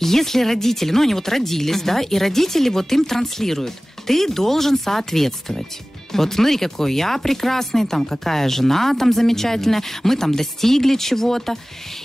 Если родители, ну они вот родились, да, и родители вот им транслируют, ты должен соответствовать. Вот смотри, какой я прекрасный, там какая жена там замечательная, мы там достигли чего-то.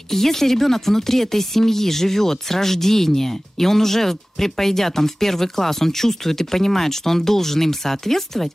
И если ребенок внутри этой семьи живет с рождения, и он уже, при- пойдя там в первый класс, он чувствует и понимает, что он должен им соответствовать,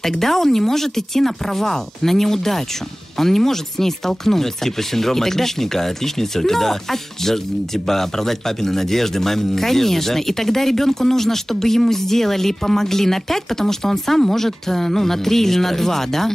тогда он не может идти на провал, на неудачу. Он не может с ней Ну, столкнуться. это типа синдром И тогда- отличника, отличницы, Ну, когда от- да, типа оправдать папины надежды, мамины надежды, Конечно. да? И тогда ребенку нужно, чтобы ему сделали и помогли на 5, потому что он сам может, э, ну, на 3 или на 2, да?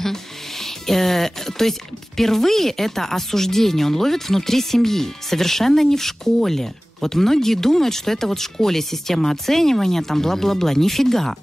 Э, то есть впервые это осуждение он ловит внутри семьи, совершенно не в школе. Вот многие думают, что это вот в школе система оценивания, там бла-бла-бла. Нифига.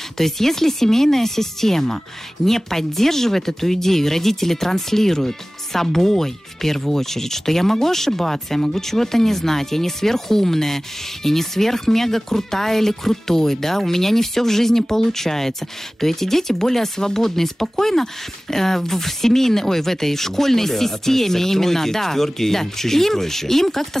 То есть если семейная система не поддерживает эту идею, и родители транслируют собой в первую очередь, что я могу ошибаться, я могу чего-то не знать, я не сверхумная, я не сверх-мега крутая или крутой, да, у меня не все в жизни получается, то эти дети более свободно и спокойно э, в, в семейной, ой, в этой школьной школе системе именно, тройке, к да, четверке, да. им чуть-чуть им, проще. им как-то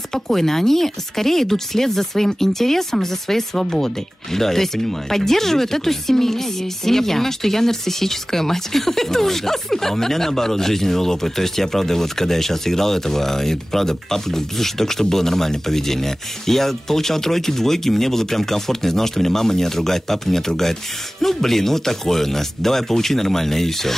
спокойно, они скорее идут вслед за своим интересом и за своей свободой. Да, то я есть понимаю. поддерживают эту семью, семья. Я понимаю, что я нарциссическая мать. Это А, ужасно. А у меня наоборот жизнь вел опыт. То есть я, правда, вот когда я сейчас играл этого, и, правда, папа говорит, слушай, только что было нормальное поведение. И я получал тройки, двойки, мне было прям комфортно, и знал, что меня мама не отругает, папа не отругает. Ну, блин, вот такое у нас. Давай поучи нормально, и все.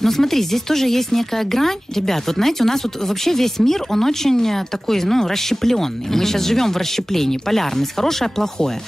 Ну смотри, здесь тоже есть некая грань. Ребят, вот знаете, у нас вот вообще весь мир, он очень э, такой, ну, расщепленный. Мы Мгм. сейчас живем в расщеплении, полярность, хорошее, плохое.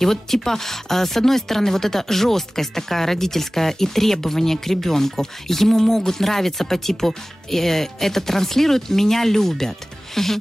И вот типа, э, с одной стороны, вот эта жесткость такая родительская и требования к ребенку, ему могут нравиться по типу, э, это транслирует, меня любят.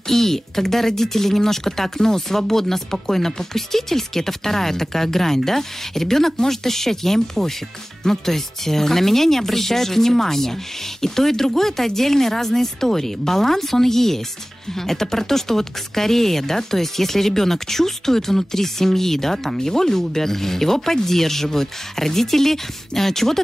И когда родители немножко так, ну, свободно, спокойно, попустительски, это вторая такая грань, да, ребенок может ощущать, я им пофиг. Ну, то есть э, Ну, как на меня не обращают внимания. И то, и другое это отдельные разные истории. Баланс он есть. Это про то, что вот скорее, да, то есть если ребенок чувствует внутри семьи, да, там его любят, его поддерживают, родители э, чего-то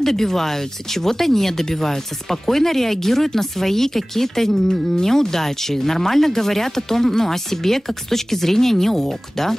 добиваются, чего-то не добиваются, спокойно реагируют на свои какие-то неудачи, нормально говорят о том, ну, о себе как с точки зрения не ок, да,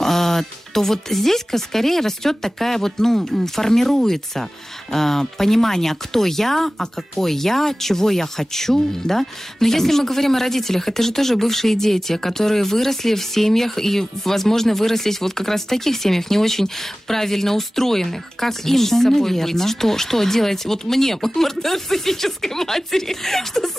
А, то вот здесь скорее растет такая вот, ну, формируется э, понимание, кто я, а какой я, чего я хочу, да. Но если мы говорим о родителях, это же тоже бывшие дети, которые выросли в семьях и, возможно, выросли вот как раз в таких семьях, не очень правильно устроенных. Как им с Совершенно собой верно. быть? Что, что делать? Вот мне, нарциссической матери, что с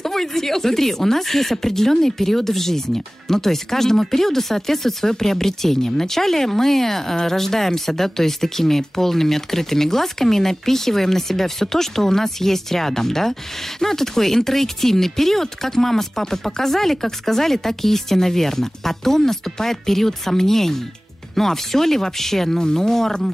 собой делать? Смотри, у нас есть определенные периоды в жизни. Ну, то есть каждому периоду соответствует свое приобретение. Вначале мы э, рождаемся, да, то есть такими полными открытыми глазками и напихиваем на себя все то, что у нас есть рядом, да. Ну, это такой интроективный период, как мама с папой показали, как сказали, так и истинно верно. Потом наступает период сомнений. Ну, а все ли вообще, ну, норм,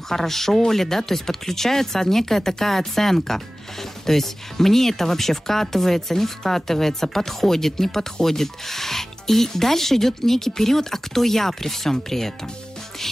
хорошо ли, да, то есть подключается некая такая оценка. То есть мне это вообще вкатывается, не вкатывается, подходит, не подходит. И дальше идет некий период, а кто я при всем при этом?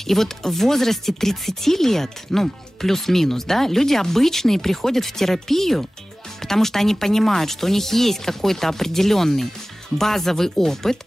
И вот в возрасте 30 лет, ну, плюс-минус, да, люди обычные приходят в терапию, потому что они понимают, что у них есть какой-то определенный базовый опыт,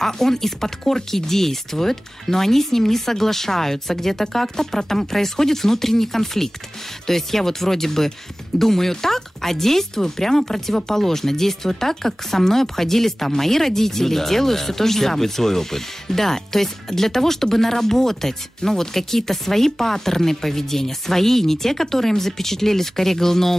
а он из подкорки действует, но они с ним не соглашаются где-то как-то, там происходит внутренний конфликт. То есть я вот вроде бы думаю так, а действую прямо противоположно. Действую так, как со мной обходились там мои родители, Ну да, делаю да. все то же самое. Черпает свой опыт. Да, то есть для того, чтобы наработать, ну вот какие-то свои паттерны поведения, свои, не те, которые им запечатлелись в коре головного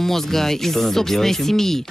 мозга из надо собственной семьи.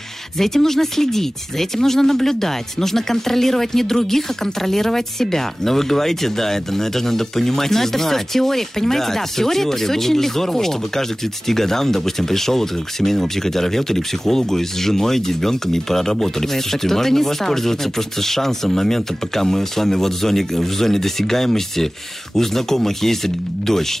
За этим нужно следить, за этим нужно наблюдать, нужно контролировать не других, а контролировать себя. Но вы говорите, да, это, но это же надо понимать Но и это знать. все в теории, понимаете, да, это в теории это все Было очень бы легко. здорово, чтобы каждый к 30 годам, допустим, пришел вот к семейному психотерапевту или психологу и с женой, ребенком и проработали. Это Слушайте, можно воспользоваться просто шансом момента, пока мы с вами вот в зоне, в зоне досягаемости. У знакомых есть дочь,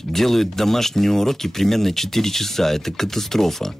делают домашние уроки примерно 4 часа. Это катастрофа.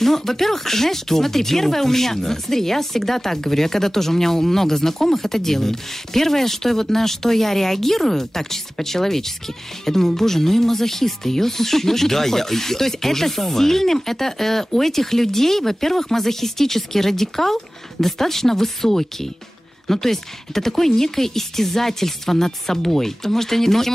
Ну, во-первых, знаешь, Что смотри, первое у меня, смотри, я всегда так говорю, я когда тоже у меня много знакомых это делают. Первое, что вот на что я реагирую, так чисто по-человечески, я думаю, боже, ну и мазохисты, ёшки Да, я- я- То есть то это сильным, это э, у этих людей, во-первых, мазохистический радикал достаточно высокий. Ну, то есть это такое некое истязательство над собой. А Может, они Но- таким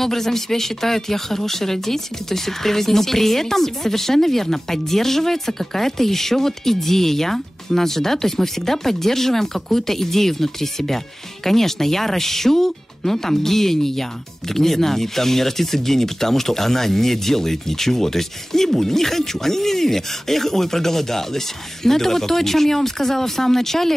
образом себя считают, я хороший родитель? То есть это превознесение Но при этом, себя? совершенно верно, поддерживается какая-то еще вот идея. У нас же, да, то есть мы всегда поддерживаем какую-то идею внутри себя. Конечно, я ращу, ну, там, гения. Так не нет, знаю. не- там не растится гений, потому что она не делает ничего. То есть не буду, не хочу. А, не, не, не. а я, ой, проголодалась. Но Ну, это вот то, о чем я вам сказала в самом начале,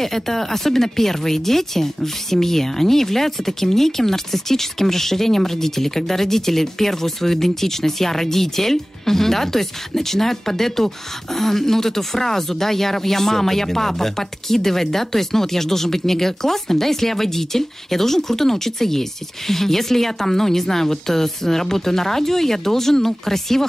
это особенно первые дети в семье, они являются таким неким нарциссическим расширением родителей. Когда родители первую свою идентичность «я родитель», да, то есть начинают под эту, э, ну, вот эту фразу, да, я, я мама, я папа, да? подкидывать, да, то есть, ну, вот я же должен быть мега классным, да, если я водитель, я должен круто научиться ездить. Если я там, ну, не знаю, вот э, работаю на радио, я должен, ну, красиво,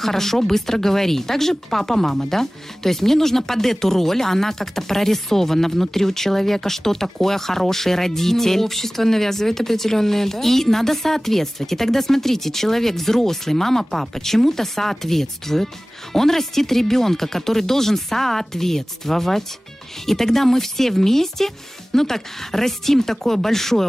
хорошо, быстро говорить. Также папа, мама, да, то есть мне нужно под эту роль, она как-то прорисована внутри у человека, что такое хороший родитель. Ну, общество навязывает определенные, да? И надо соответствовать. И тогда смотрите, человек взрослый, мама, папа, чему-то соответствует. Он растит ребенка, который должен соответствовать. И тогда мы все вместе, ну так, растим такое большое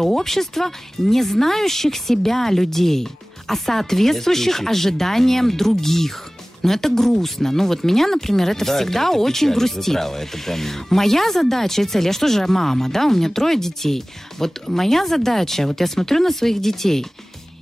общество не знающих себя людей, а соответствующих ожиданиям других. Но это грустно. Ну вот меня, например, это Да, всегда это очень печалит, вы грустит. правы, это прям... Моя задача и цель, я что же мама, да, у меня трое детей. Вот моя задача, вот я смотрю на своих детей,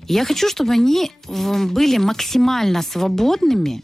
я хочу, чтобы они были максимально свободными,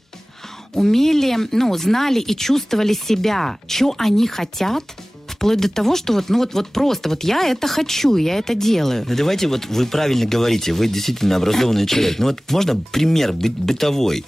умели, ну, знали и чувствовали себя, что они хотят, вплоть до того, что вот, ну вот, вот просто, вот я это хочу, я это делаю. Ну давайте вот вы правильно говорите, вы действительно образованный человек. Ну вот можно пример бы- бытовой.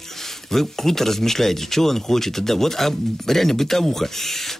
Вы круто размышляете, что он хочет. Да, вот а, реально бытовуха.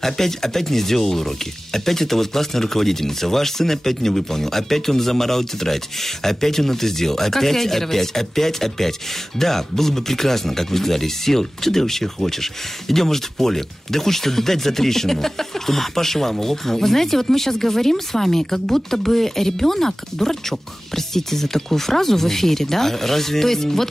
Опять, опять не сделал уроки. Опять это вот классная руководительница. Ваш сын опять не выполнил. Опять он заморал тетрадь. Опять он это сделал. Опять, опять, опять, опять. Да, было бы прекрасно, как вы сказали. Сел, что ты вообще хочешь? Идем, может, в поле. Да хочется дать за трещину, чтобы по швам лопнул. Вы знаете, вот мы сейчас говорим с вами, как будто бы ребенок дурачок. Простите за такую фразу в эфире, да? а разве- То есть вот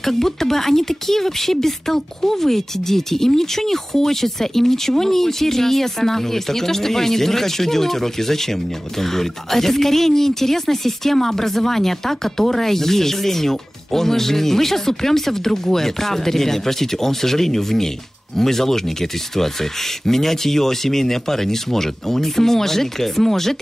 как будто бы они такие вообще бестолковые, эти дети. Им ничего не хочется, им ничего не интересно. Ну, так оно и есть. Я не хочу делать уроки. Зачем мне? Вот он говорит. Это я не- скорее неинтересна система образования, та, которая Но, к есть. сожалению, он мы, в ней. мы сейчас упремся в другое, Нет, правда, не, ребят? не, простите, он, к сожалению, в ней. Мы заложники этой ситуации. Менять ее семейная пара не сможет. А у них Сможет, маленькая- сможет,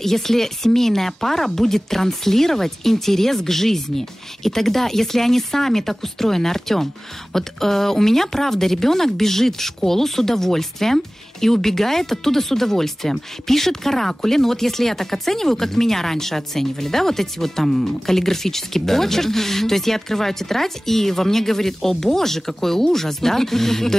если семейная пара будет транслировать интерес к жизни. И тогда, если они сами так устроены, Артем, вот э, у меня, правда, ребенок бежит в школу с удовольствием и убегает оттуда с удовольствием. Пишет каракули, ну вот если я так оцениваю, как меня раньше оценивали, да, вот эти вот там каллиграфический Да, да, почерк, то есть я открываю тетрадь, и во мне говорит, о боже, какой ужас, да, то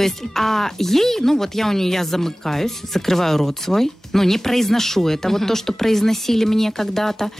есть, а ей, ну вот я у нее, я замыкаюсь, закрываю рот свой, ну не произношу это, вот то, что произносили мне когда-то,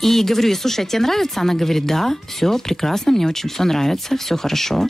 и говорю ей, слушай, а тебе нравится? Она говорит, да, все прекрасно, мне очень все нравится, все хорошо,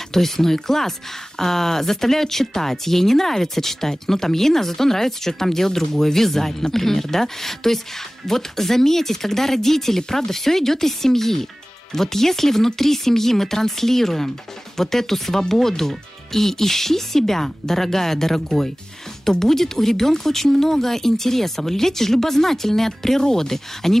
то есть, ну и класс. А, заставляют читать, ей не нравится читать, ну там ей зато нравится что-то там делать другое, вязать, например, да, то есть вот заметить, когда родители, правда, все идет из семьи, вот если внутри семьи мы транслируем вот эту свободу и ищи себя, дорогая, дорогой, то будет у ребенка очень много интересов. Дети же любознательные от природы. Они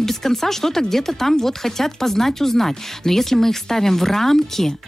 без конца что-то где-то там вот хотят познать, узнать. Но если мы их ставим в рамки,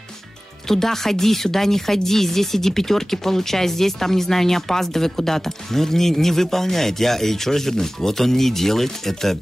туда ходи, сюда не ходи, здесь иди пятерки получай, здесь там, не знаю, не опаздывай куда-то. Ну, не, не выполняет. Я еще раз вернусь. Вот он не делает это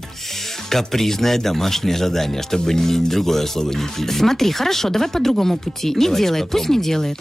капризное домашнее задание, чтобы ни другое слово не Смотри, хорошо, давай по другому пути. Не Давайте делает, пусть не делает.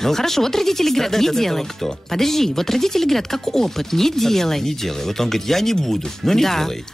Ну, Хорошо, вот родители говорят, не делай. кто? Подожди, вот родители говорят, как опыт, не делай. Не делай. Вот он говорит, я не буду. Ну, не Да. делай.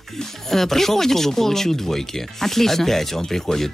Э, Прошел в школу, школу. получил двойки. Отлично. Опять он приходит.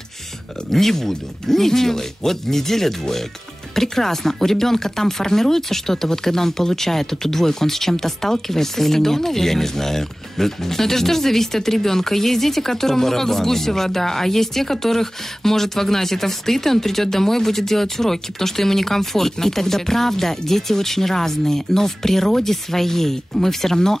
э, Не буду. Не Мгм. делай. Вот неделя двоек. Прекрасно. У ребенка там формируется что-то, вот когда он получает эту двойку, он с чем-то сталкивается или стыдом, нет? наверное? Я не знаю. Но это же тоже зависит от ребенка. Есть дети, которым, ну, как с барабану, гуся вода, а есть те, которых может вогнать это в стыд, и он придет домой и будет делать уроки, потому что ему некомфортно. И тогда, правда, дети очень разные, но в природе своей мы все равно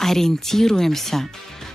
ориентируемся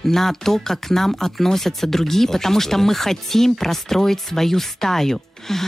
на то, как к нам относятся другие, потому что мы хотим простроить свою стаю.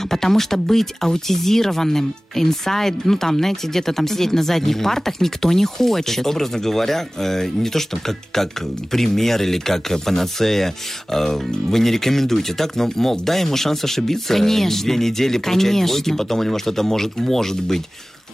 Потому что быть аутизированным инсайд, ну там, знаете, где-то там сидеть на задних Мгм. партах никто не хочет. есть, образно говоря, э, не то, что там как, как пример или как панацея, э, вы не рекомендуете так, но, мол, дай ему шанс ошибиться. Конечно. Две недели получать Конечно. двойки, потом у него что-то может, может быть.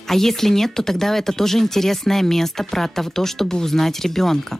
А если нет, то тогда это тоже интересное место про то, то, чтобы узнать ребенка.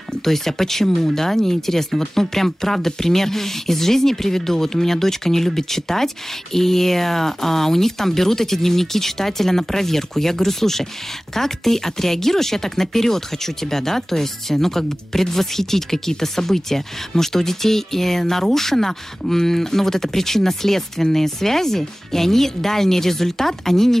То есть, а почему, да, неинтересно. Вот, ну, прям, правда, пример из жизни приведу. Вот у меня дочка не любит читать, и а, у них там берут эти дневники читателя на проверку. Я говорю, слушай, как ты отреагируешь? Я так наперед хочу тебя, да, то есть, ну, как бы предвосхитить какие-то события. Потому что у детей э, нарушена, м, ну, вот это причинно-следственные связи, и они дальний результат, они не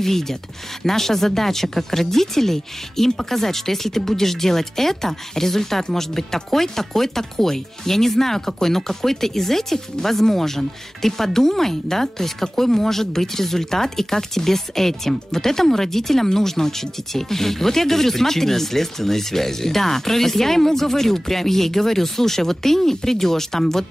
видят. Наша задача как родителей им показать, что если ты будешь делать это, результат может быть такой, такой, такой. Я не знаю какой, но какой-то из этих возможен. Ты подумай, да, то есть какой может быть результат и как тебе с этим. Вот этому родителям нужно учить детей. И вот я То говорю, есть смотри. Причинно-следственные связи. Да, вот я ему говорю, прям ей говорю, слушай, вот ты не придешь, там, вот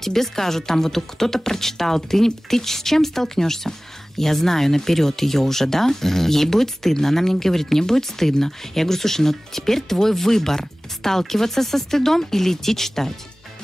тебе скажут, там, вот кто-то прочитал, ты, ты с чем столкнешься? Я знаю наперед ее уже, да? Мгм. Ей будет стыдно. Она мне говорит, мне будет стыдно. Я говорю, слушай, ну теперь твой выбор, сталкиваться со стыдом или идти читать.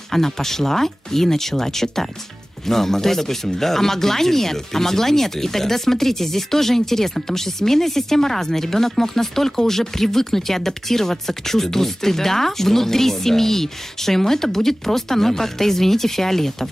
Она пошла и начала читать. Ну, а могла, То есть- допустим, да. а могла нет, а могла нет. стыд, И да. тогда смотрите, здесь тоже интересно, потому что семейная система разная. Ребенок мог настолько уже привыкнуть и адаптироваться к чувству Стыду. стыда, он внутри его, да. семьи, что ему это будет просто, ну, как-то, извините, фиолетово.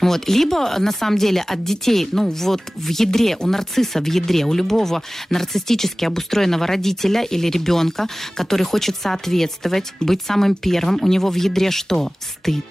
Вот. Либо, на самом деле, от детей, ну, вот в ядре, у нарцисса в ядре, у любого нарциссически обустроенного родителя или ребенка, который хочет соответствовать, быть самым первым, у него в ядре что? Стыд.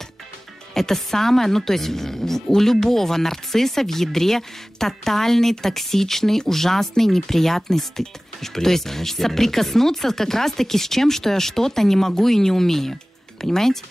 Это самое, ну то есть в- у любого нарцисса в ядре тотальный, токсичный, ужасный, неприятный стыд. Очень То приятно, есть значит, соприкоснуться как раз-таки с чем, что я что-то не могу и не умею. Понимаете?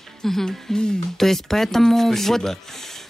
То есть поэтому вот Спасибо.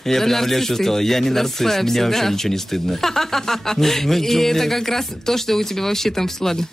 Я Да прям ты. стало. Я не нарцисс, Расслабься, мне вообще да. ничего не стыдно. Ну, И это как раз то, что у тебя вообще там... Ладно.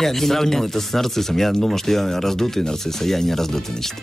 Я не сравнил это с нарциссом. Я думал, что я раздутый нарцисс, а я не раздутый, значит.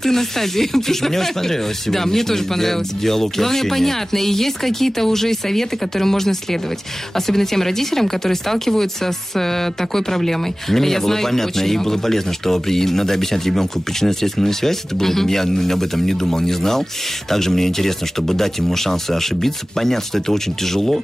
Ты на стадии. Слушай, мне очень понравилось Да, сегодняшний мне тоже понравилось. диалог Главное, понятно. И есть какие-то уже советы, которым можно следовать. Особенно тем родителям, которые сталкиваются с э, такой проблемой. Меня я было понятно и много. было полезно, что при, надо объяснять ребенку причинно-следственную связь. Это было, я ну, об этом не думал, не знал. Также мне интересно, чтобы дать ему шансы ошибиться. Понятно, что это очень тяжело.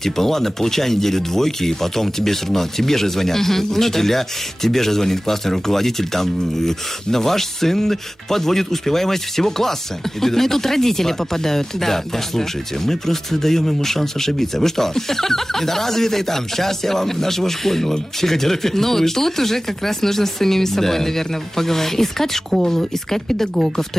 Типа, ну ладно, получай неделю двойки, и потом тебе все равно, тебе же звонят ну учителя, тебе же звонит классный руководитель, там, э, на ваш сын подводит успеваемость всего класса. И Ну и тут родители попадают. да, послушайте, мы просто даем ему шанс ошибиться. Вы что, недоразвитый там? Сейчас я вам нашего школьного психотерапевта Ну, тут уже как раз нужно с самими собой, наверное, поговорить. Искать школу, искать педагогов. То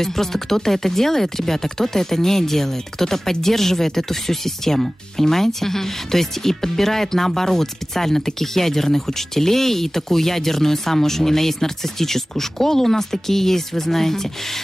есть просто кто-то это делает, ребята, кто-то это не делает. Кто-то поддерживает эту всю систему. Понимаете? То есть и подбирает наоборот специально таких ядерных учителей и такую ядерную, самую, что ни на есть, нарциссическую школу у нас такие есть, вы знаете,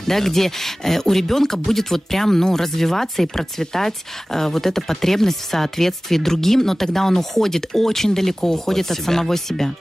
да, где э, у ребенка будет вот прям, ну, развиваться и процветать э, вот эта потребность в соответствии другим, но тогда он уходит очень далеко, уходит от, себя. самого себя.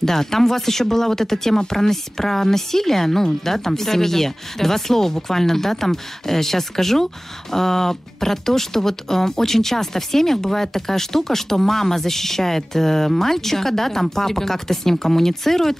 Да, там у вас еще была вот эта тема про, нас- про насилие, ну, да, там в Да-да-да, семье. да. Два слова буквально, да, там сейчас скажу э, про то, что вот э, очень часто в семьях бывает такая штука, что мама защищает э, мальчика, Да, да, да, там папа как-то с ним коммуницирует.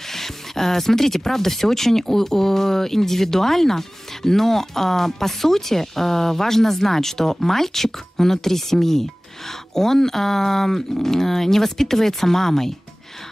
Э, смотрите, правда, все очень у- у- индивидуально, но э, по сути э, важно знать, что мальчик внутри семьи, он э, э, не воспитывается мамой.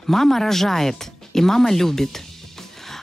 Мама рожает, и мама любит.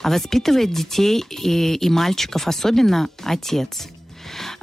А воспитывает детей и, и мальчиков, особенно отец.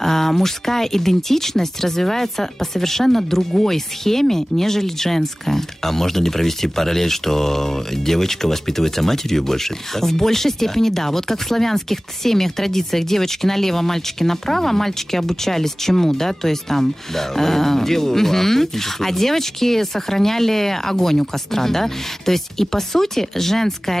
А, мужская идентичность развивается по совершенно другой схеме, нежели женская. А можно ли провести параллель, что девочка воспитывается матерью больше? так? В большей степени да. Вот как в славянских семьях, традициях девочки налево, мальчики направо, мальчики обучались чему, да, то есть там... Да, э, делу, мгм. охотничеству. А девочки сохраняли огонь у костра, да. То есть и по сути женская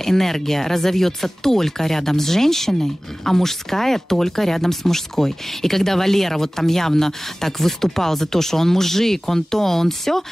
энергия разовьется только рядом с женщиной, а мужская только рядом с мужской. И когда Валера вот там явно так выступал за то, что он мужик, он то, он все,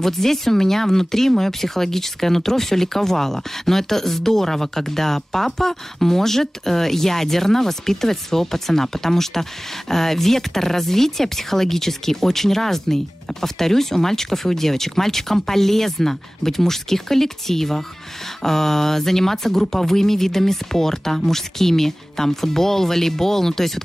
вот здесь у меня внутри мое психологическое нутро все ликовало. Но это здорово, когда папа может э, ядерно воспитывать своего пацана, потому что э, вектор развития психологический очень разный. Повторюсь, у мальчиков и у девочек. Мальчикам полезно быть в мужских коллективах, э, заниматься групповыми видами спорта, мужскими, там футбол, волейбол, ну то есть вот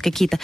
какие-то.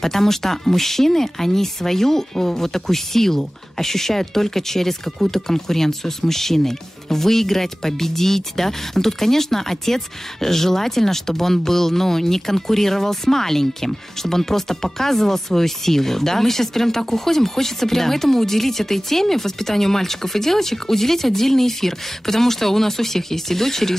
Потому что мужчины, они свою э, вот такую силу ощущают только через какую-то конкуренцию с мужчиной. Выиграть, победить, да. Но тут, конечно, отец желательно, чтобы он был, ну, не конкурировал с маленьким, чтобы он просто показывал свою силу, да. Мы сейчас прям так уходим. Хочется прям Да. этому уделить этой теме, воспитанию мальчиков и девочек, уделить отдельный эфир. Потому что у нас у всех есть и дочери, и А,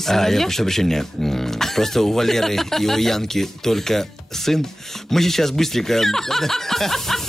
сыновья. я прошу прощения. Просто у Валеры и у Янки только сын. Мы сейчас быстренько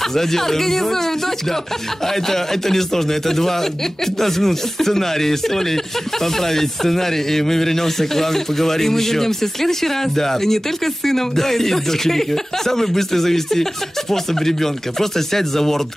заделаем. Организуем дочку. Да. А это, это несложно. Это два 15 минут сценария с Олей. Поправить сценарий, и мы вернемся к вам и поговорим И мы еще. вернемся в следующий раз. Да. Не только с сыном, Да, но и и с дочкой. Самый быстрый завести способ ребенка. Просто сядь за Word.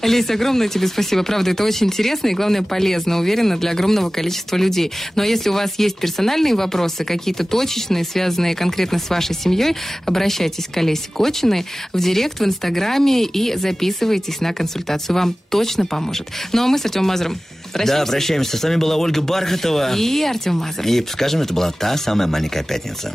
Олеся, огромное тебе спасибо. Правда, это очень интересно и, главное, полезно, уверена, для огромного количества людей. Но если у вас есть персональные вопросы, какие-то точечные, связанные конкретно с вашей семьей, обращайтесь к Олесе Кочиной в директ, в Инстаграме и записывайтесь на консультацию. Вам точно поможет. Ну, а мы с Артемом Мазуром Да, прощаемся. прощаемся. С вами была Ольга Бархатова. И Артем Мазур. И скажем, это была та самая маленькая пятница.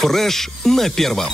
Фреш на первом.